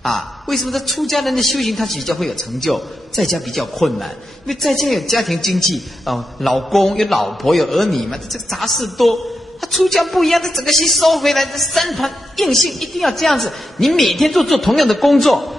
啊？为什么在出家人的修行他比较会有成就，在家比较困难？因为在家有家庭经济哦，老公有老婆有儿女嘛，这个杂事多。他出家不一样，他整个心收回来，这三团硬性一定要这样子。你每天做做同样的工作，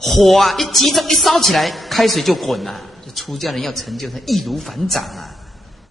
火啊一集中一烧起来，开水就滚了。这出家人要成就，他易如反掌啊！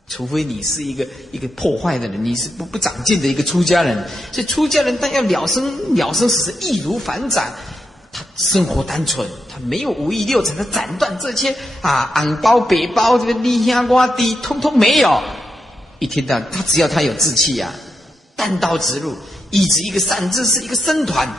除非你是一个一个破坏的人，你是不不长进的一个出家人。所以出家人但要了生了生死，易如反掌。他生活单纯，他没有五欲六尘的斩断这些啊，昂包北包这个低下瓜低，通通没有。一听到他，只要他有志气啊，单刀直入，一直一个善知识，一个僧团，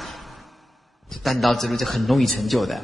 单刀直入就很容易成就的。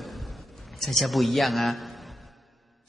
在家不一样啊，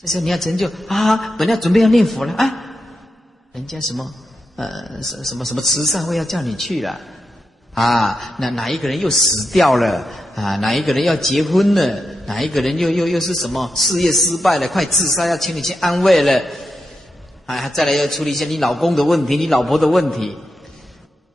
在家你要成就啊，本来准备要念佛了啊，人家什么呃什什么什么慈善会要叫你去了。啊，哪哪一个人又死掉了？啊，哪一个人要结婚了，哪一个人又又又是什么事业失败了，快自杀要请你去安慰了。啊，再来要处理一下你老公的问题，你老婆的问题，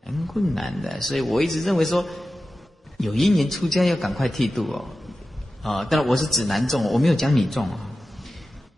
很困难的。所以我一直认为说，有一年出家要赶快剃度哦，啊，当然我是指男众，我没有讲女众哦。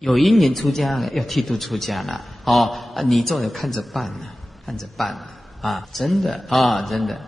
有一年出家要剃度出家了，哦，啊，你众要看着办呢，看着办呢啊，真的啊，真的。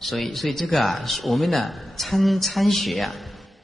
所以，所以这个啊，我们呢参参学啊，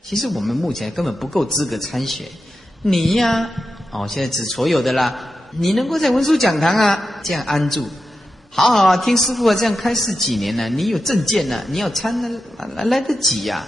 其实我们目前根本不够资格参学。你呀，哦，现在指所有的啦。你能够在文殊讲堂啊这样安住，好好啊听师傅啊这样开示几年呢？你有证件呢？你要参呢来来得及呀？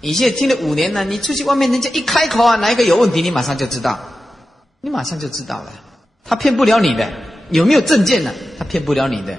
你现在听了五年呢，你出去外面人家一开口啊，哪一个有问题，你马上就知道，你马上就知道了。他骗不了你的，有没有证件呢？他骗不了你的。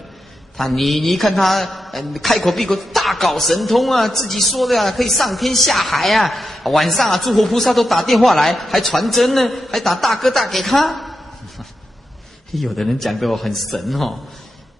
他你你看他嗯开口闭口大搞神通啊，自己说的啊可以上天下海啊，晚上啊诸佛菩萨都打电话来，还传真呢，还打大哥大给他。有的人讲的我很神哦，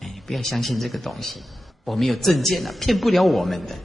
哎，不要相信这个东西。我们有证件了，骗不了我们的。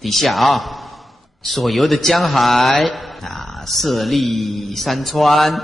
底下啊，所游的江海啊，涉历山川，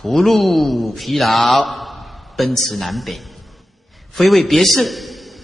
途路疲劳，奔驰南北，非为别事，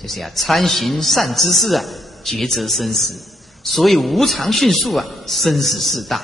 就是要参行善知识啊，抉择生死。所以无常迅速啊，生死事大，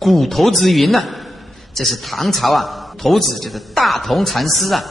古头之云呐。这是唐朝啊，头子就是大同禅师啊，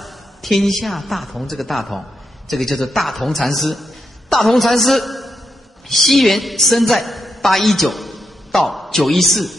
天下大同这个大同，这个叫做大同禅师。大同禅师西元生在八一九到九一四，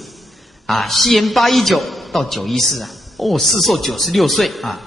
啊，西元八一九到九一四啊，哦，世寿九十六岁啊。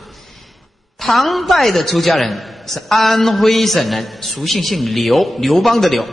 唐代的出家人是安徽省人，俗姓姓刘，刘邦的刘。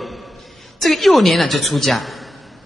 这个幼年呢就出家，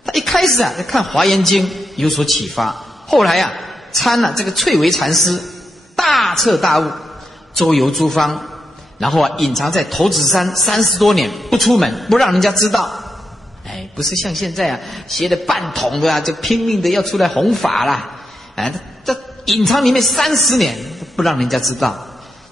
他一开始啊在看《华严经》有所启发，后来啊参了这个翠微禅师，大彻大悟，周游诸方，然后啊隐藏在头子山三十多年不出门，不让人家知道。哎，不是像现在啊学的半桶的啊，就拼命的要出来弘法啦。哎，他这隐藏里面三十年不让人家知道，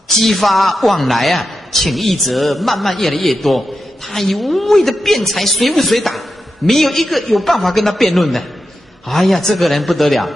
激发往来啊，请益者慢慢越来越多。他以无谓的辩才，随不随打，没有一个有办法跟他辩论的。哎呀，这个人不得了，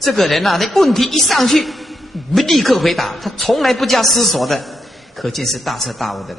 这个人呐，那问题一上去，不立刻回答，他从来不加思索的，可见是大彻大悟的人。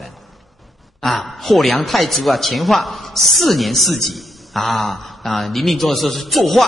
啊，霍良太祖啊，乾化四年四级啊啊，临命终的时候是作画，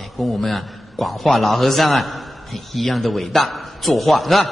哎，跟我们啊广化老和尚啊一样的伟大，作画是吧？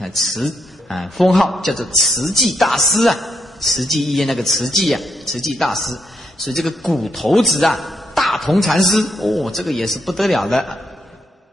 啊，慈啊，封号叫做慈济大师啊。慈济医院那个慈济啊，慈济大师，所以这个骨头子啊，大同禅师哦，这个也是不得了的。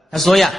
他说呀，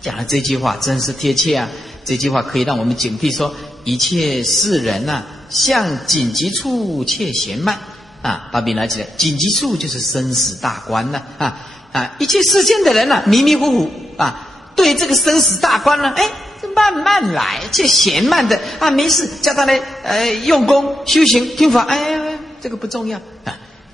讲了这句话真是贴切啊，这句话可以让我们警惕说，一切世人呐，向紧急处切嫌慢啊。把笔拿起来，紧急处就是生死大关呐啊啊！一切世间的人呐，迷迷糊糊啊，对这个生死大关呢，哎。这慢慢来，这闲慢的啊，没事，叫他来呃用功修行听法，哎，这个不重要啊。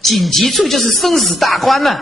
紧急处就是生死大关呐，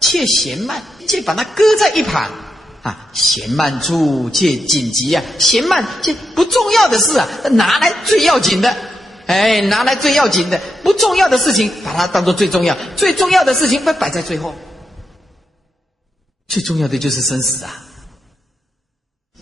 切闲慢，切把它搁在一旁啊。闲慢处切紧急啊，闲慢切不重要的事啊，拿来最要紧的，哎，拿来最要紧的，不重要的事情把它当做最重要，最重要的事情被摆在最后，最重要的就是生死啊。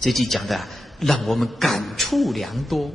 这句讲的让我们感触良多，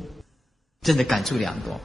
真的感触良多。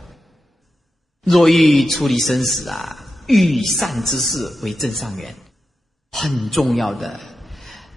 若欲处理生死啊，欲善之事为正上缘，很重要的。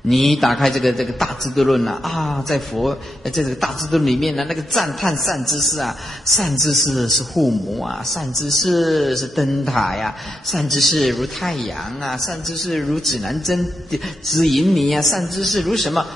你打开这个这个大智度论呐啊，在佛在这个大智度里面呢，那个赞叹善知识啊，善知识是父母啊，善知识是灯塔呀，善知识如太阳啊，善知识如指南针指引你啊，善知识如什么？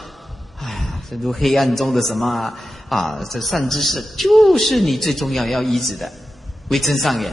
哎正如黑暗中的什么啊？啊这善知识就是你最重要要医治的，为真上缘。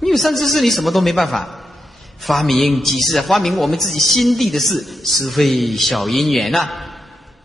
你有善知识，你什么都没办法。发明即是发明我们自己心地的事，是非小因缘呐。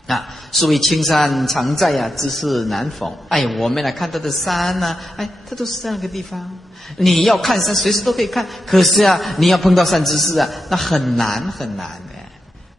啊，所谓青山常在呀，知识难逢。哎，我们来看到的山呐，哎，它都是这样一个地方。你要看山，随时都可以看。可是啊，你要碰到善知识啊，那很难很难。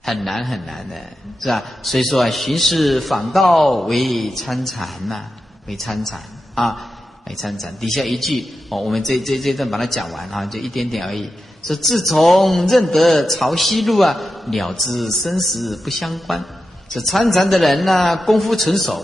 很难很难的，是吧？所以说啊，寻事访道为参禅呐，为参禅啊，为参禅。底下一句哦，我们这这这段把它讲完啊，就一点点而已。说自从认得潮汐路啊，了知生死不相关。这参禅的人呢，功夫成熟，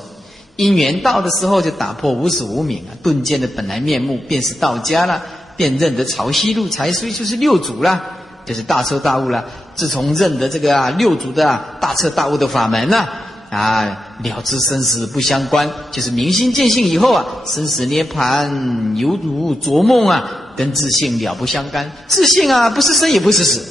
因缘到的时候就打破无始无明啊，顿见的本来面目，便是道家了，便认得潮汐路才所以就是六祖了。就是大彻大悟了。自从认得这个啊六祖的大彻大悟的法门呢，啊了知生死不相关，就是明心见性以后啊，生死涅盘犹如昨梦啊，跟自信了不相干。自信啊，不是生也不是死，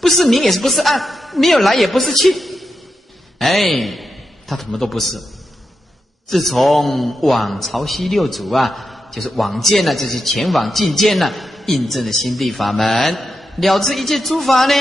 不是明也是不是暗，没有来也不是去，哎，他什么都不是。自从往朝夕六祖啊，就是往见呢，就是前往进见呢，印证了心地法门。了知一切诸法呢，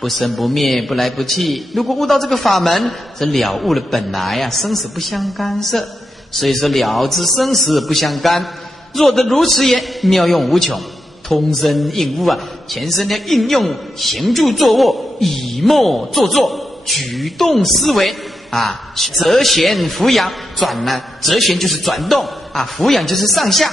不生不灭，不来不去。如果悟到这个法门，则了悟了本来啊，生死不相干涉。所以说了知生死不相干。若得如此也，妙用无穷，通身应物啊，全身的应用行住坐卧，以默坐坐，举动思维啊，折旋俯仰转呢，折旋就是转动啊，俯仰就是上下。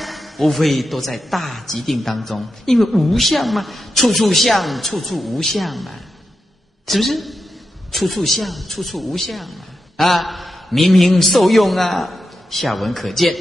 无非都在大极定当中，因为无相嘛，处处相，处处无相嘛，是不是？处处相，处处无相嘛，啊，明明受用啊。下文可见，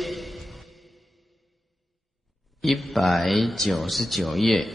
一百九十九页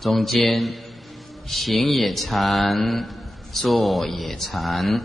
中间，行也禅，坐也禅，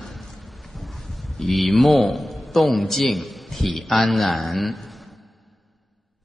语默动静，体安然。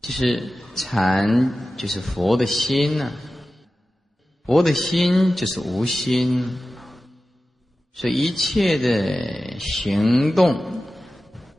就是禅，就是佛的心呢。佛的心就是无心，所以一切的行动、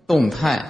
动态，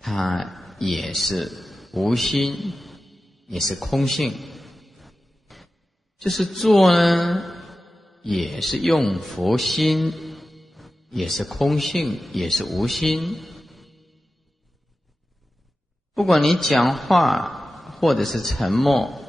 它也是无心，也是空性。就是做呢，也是用佛心，也是空性，也是无心。不管你讲话，或者是沉默，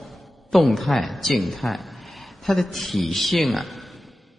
动态、静态。它的体性啊，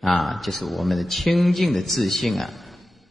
啊，就是我们的清净的自信啊，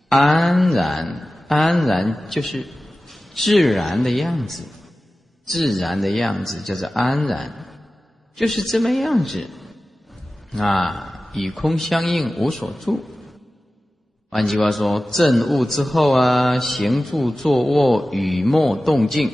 安然，安然就是自然的样子，自然的样子叫做安然，就是这么样子，啊，与空相应，无所住。换句话说，正悟之后啊，行住坐卧、语默动静，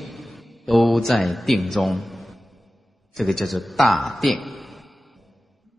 都在定中，这个叫做大定。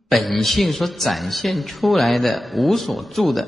本性所展现出来的无所住的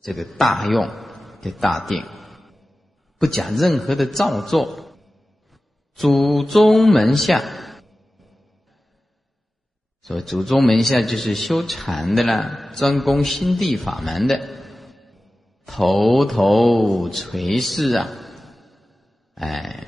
这个大用的大定，不讲任何的造作，祖宗门下，所以祖宗门下就是修禅的啦，专攻心地法门的，头头垂视啊，哎，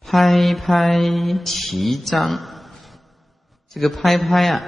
拍拍其章。这个拍拍啊，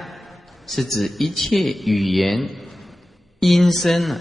是指一切语言、音声呢，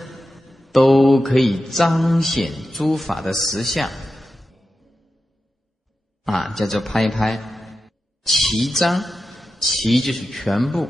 都可以彰显诸法的实相啊，叫做拍拍。齐彰，其就是全部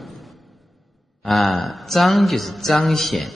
啊，彰就是彰显，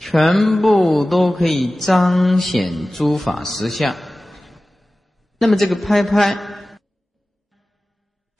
全部都可以彰显诸法实相。那么这个拍拍。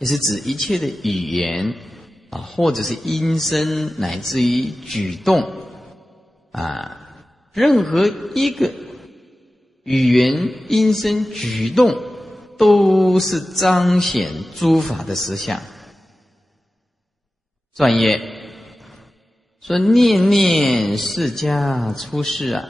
也是指一切的语言啊，或者是音声，乃至于举动啊，任何一个语言、音声、举动，都是彰显诸法的实相。专业说：“念念释迦出世啊！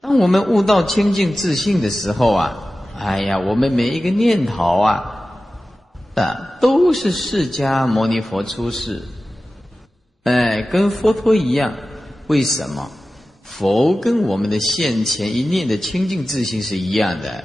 当我们悟到清净自信的时候啊，哎呀，我们每一个念头啊啊。”都是释迦牟尼佛出世，哎，跟佛陀一样。为什么？佛跟我们的现前一念的清净自信是一样的。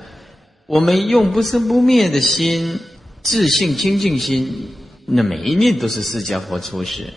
我们用不生不灭的心，自信清净心，那每一念都是释迦佛出世。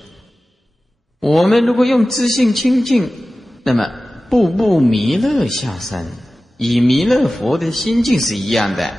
我们如果用自信清净，那么步步弥勒下山，以弥勒佛的心境是一样的。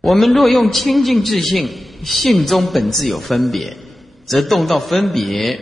我们若用清净自信，性中本自有分别，则动到分别，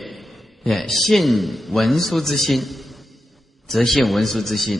哎，现文殊之心，则现文殊之心。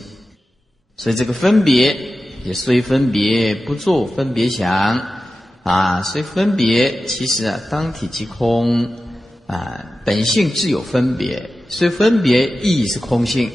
所以这个分别也虽分别，不做分别想啊，虽分别，其实啊，当体即空啊，本性自有分别，虽分别亦是空性。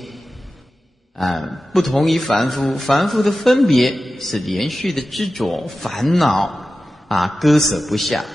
啊，不同于凡夫，凡夫的分别是连续的执着、烦恼啊，割舍不下。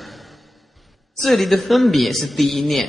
这里的分别是第一念，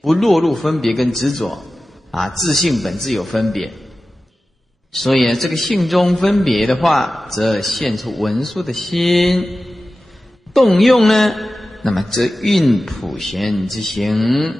不落入分别跟执着啊，自性本自有分别。所以这个性中分别的话，则现出文殊的心动用呢，那么则运普贤之行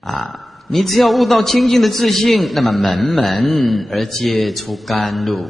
啊。你只要悟到清净的自信，那么门门而皆出甘露，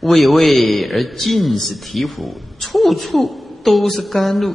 位位而尽是醍醐，处处都是甘露，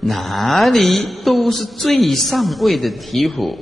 哪里都是最上位的醍醐，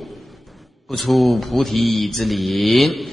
不出菩提之林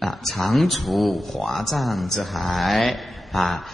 啊，常处华藏之海啊！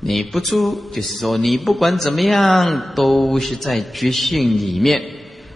你不出，就是说你不管怎么样，都是在觉性里面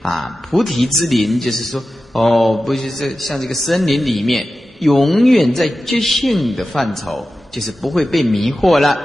啊，菩提之林，就是说。哦，不是这像这个森林里面，永远在觉性的范畴，就是不会被迷惑了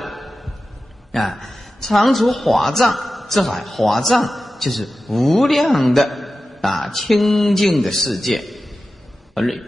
啊！常处华藏之海，华藏就是无量的啊清净的世界。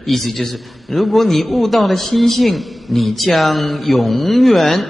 意思就是，如果你悟到了心性，你将永远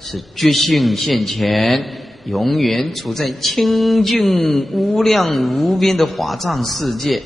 是觉性现前，永远处在清净无量无边的华藏世界。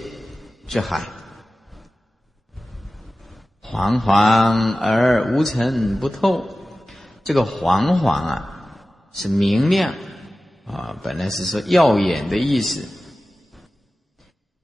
之海，惶惶而无尘不透，这个黄黄啊，是明亮啊，本来是说耀眼的意思。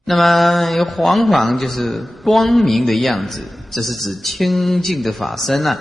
那么黄黄就是光明的样子，这是指清净的法身啊，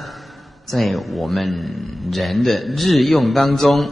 在我们人的日用当中，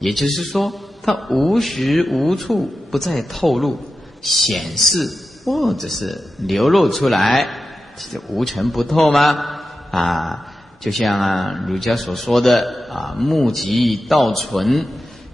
也就是说，它无时无处不在透露、显示，或者是流露出来，这无尘不透吗？啊，就像啊儒家所说的啊，目极道存，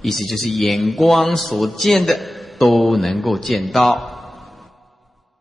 意思就是眼光所见的都能够见到。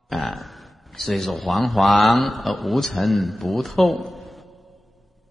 啊，所以说黄黄而无尘不透，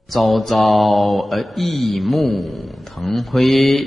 朝朝而异目腾辉。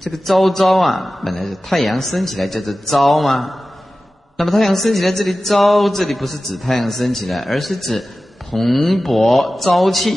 这个朝朝啊，本来是太阳升起来叫做朝吗？那么太阳升起来，这里朝这里不是指太阳升起来，而是指蓬勃朝气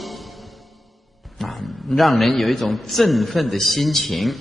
啊，让人有一种振奋的心情。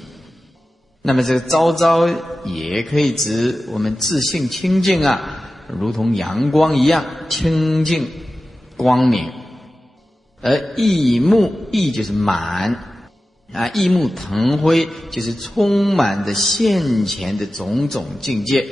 那么这个朝朝也可以指我们自信清净啊。如同阳光一样清净光明，而异目异就是满啊，异目腾辉就是充满着现前的种种境界。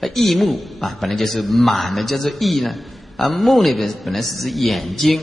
啊，异目啊，本来就是满的，叫做异呢。啊，目那边本来是指眼睛，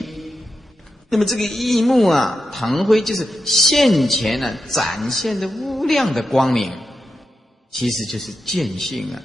那么这个异目啊，腾辉就是现前呢展现的无量的光明，其实就是见性啊。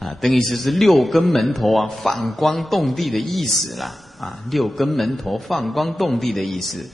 啊，等于是是六根门头啊，放光动地的意思了啊，六根门头放光动地的意思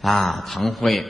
啊，唐慧，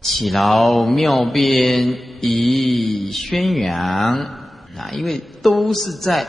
起劳妙辩以宣扬啊，因为都是在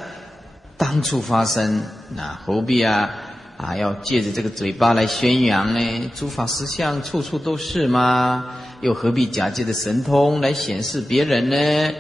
当初发生，那何必啊啊，要借着这个嘴巴来宣扬呢？诸法实相处处都是吗？又何必假借的神通来显示别人呢？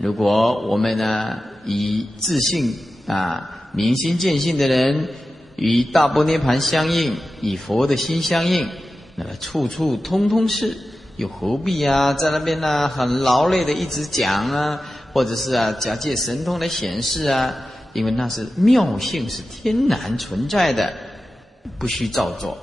如果我们呢？以自信啊，明心见性的人，与大波涅盘相应，与佛的心相应，那么处处通通是，又何必啊，在那边呢很劳累的一直讲啊，或者是啊假借神通来显示啊，因为那是妙性，是天然存在的，不需造作。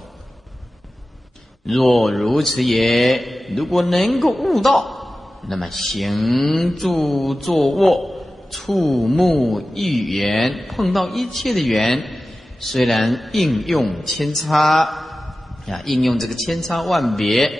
若如此也，如果能够悟道，那么行住坐卧。触目一缘，碰到一切的缘，虽然应用千差啊，应用这个千差万别，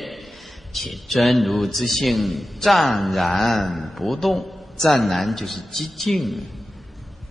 且真如之性湛然不动，湛然就是寂静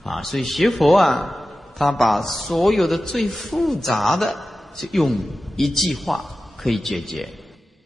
啊。所以学佛啊，他把所有的最复杂的，就用一句话可以解决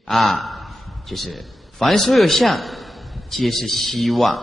啊，就是凡所有相，皆是希望。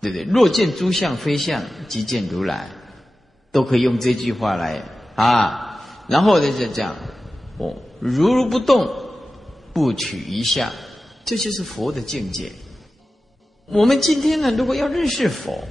对不对？若见诸相非相，即见如来，都可以用这句话来啊。然后呢再讲，哦，如如不动，不取一相，这就是佛的境界。我们今天呢，如果要认识佛，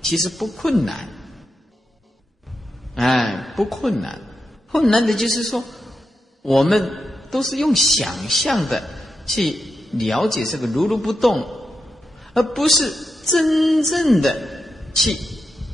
其实不困难，哎，不困难。困难的就是说，我们都是用想象的去了解这个如如不动，而不是。真正的去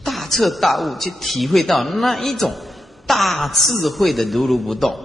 大彻大悟，去体会到那一种大智慧的如如不动。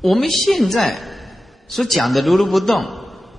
我们现在所讲的如如不动，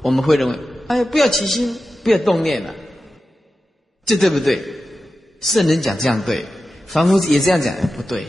我们会认为，哎，不要起心，不要动念了，这对不对？圣人讲这样对，凡夫也这样讲，不对。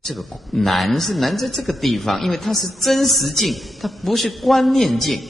这个难是难在这个地方，因为它是真实境，它不是观念境。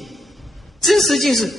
真实境是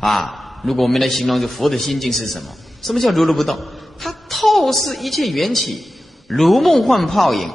啊，如果我们来形容这佛的心境是什么？什么叫如如不动？它透视一切缘起，如梦幻泡影，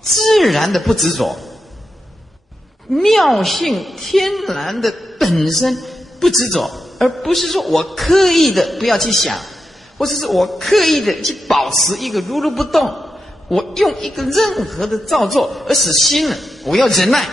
自然的不执着，妙性天然的本身不执着，而不是说我刻意的不要去想，或者是我刻意的去保持一个如如不动，我用一个任何的造作而使心呢，我要忍耐，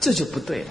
这就不对了。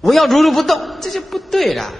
我要如如不动，这就不对了。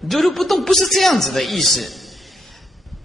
如如不动不是这样子的意思。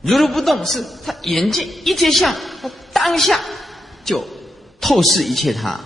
如如不动是他眼睛一切相，他当下就透视一切他，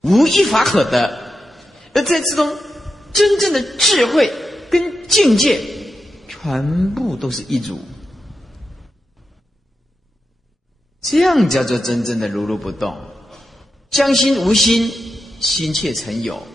无一法可得。而在这种真正的智慧跟境界，全部都是一组。这样叫做真正的如如不动。将心无心，心却成有。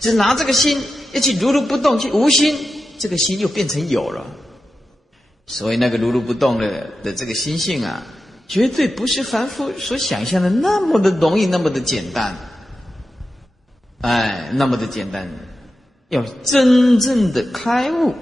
就拿这个心一去如如不动，去无心，这个心又变成有了。所以那个如如不动的的这个心性啊，绝对不是凡夫所想象的那么的容易，那么的简单。哎，那么的简单，要真正的开悟，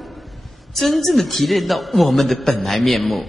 真正的体验到我们的本来面目。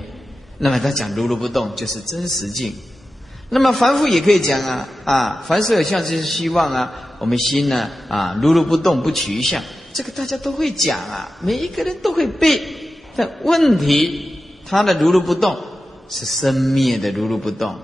那么他讲如如不动，就是真实境。那么凡夫也可以讲啊啊，凡所有相，就是希望啊，我们心呢啊，如如不动，不取相，这个大家都会讲啊，每一个人都会背。但问题，他的如如不动是生灭的如如不动，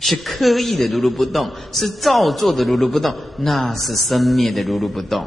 是刻意的如如不动，是造作的如如不动，那是生灭的如如不动。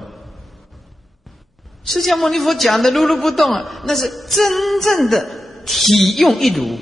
释迦牟尼佛讲的如如不动啊，那是真正的体用一如，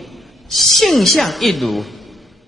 性相一如。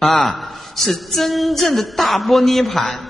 啊，是真正的大波涅盘，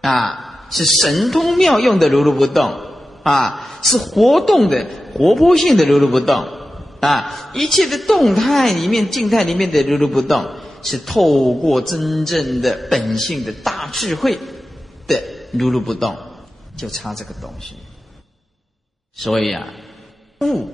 啊，是神通妙用的如如不动，啊，是活动的活泼性的如如不动，啊，一切的动态里面、静态里面的如如不动，是透过真正的本性的大智慧的如如不动，就差这个东西。所以啊，悟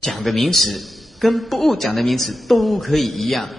讲的名词跟不悟讲的名词都可以一样。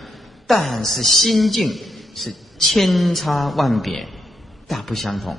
但是心境是千差万别，大不相同。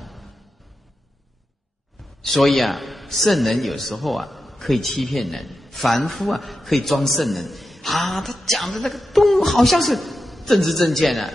所以啊，圣人有时候啊可以欺骗人，凡夫啊可以装圣人啊。他讲的那个都好像是正知正见啊，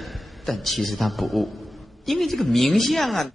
但其实他不悟，因为这个名相啊，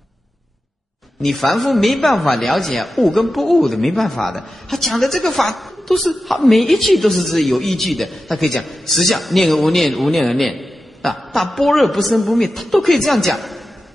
你凡夫没办法了解悟跟不悟的，没办法的。他讲的这个法。都是他每一句都是这有依据的，他可以讲实相念而无念，无念而念啊，大般若不生不灭，他都可以这样讲。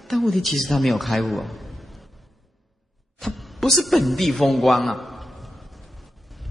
但问题其实他没有开悟啊，他不是本地风光啊，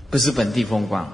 不是本地风光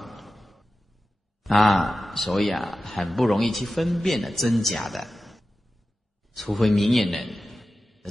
啊，所以啊，很不容易去分辨的真假的，除非明眼人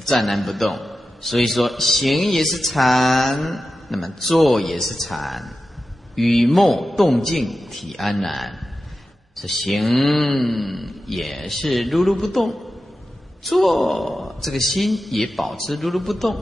站然不动。所以说行也是禅，那么坐也是禅。雨墨动静体安然，这行也是如如不动，坐这个心也保持如如不动。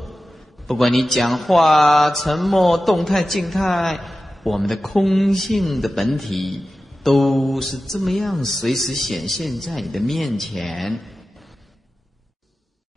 不管你讲话、沉默、动态、静态，我们的空性的本体都是这么样，随时显现在你的面前。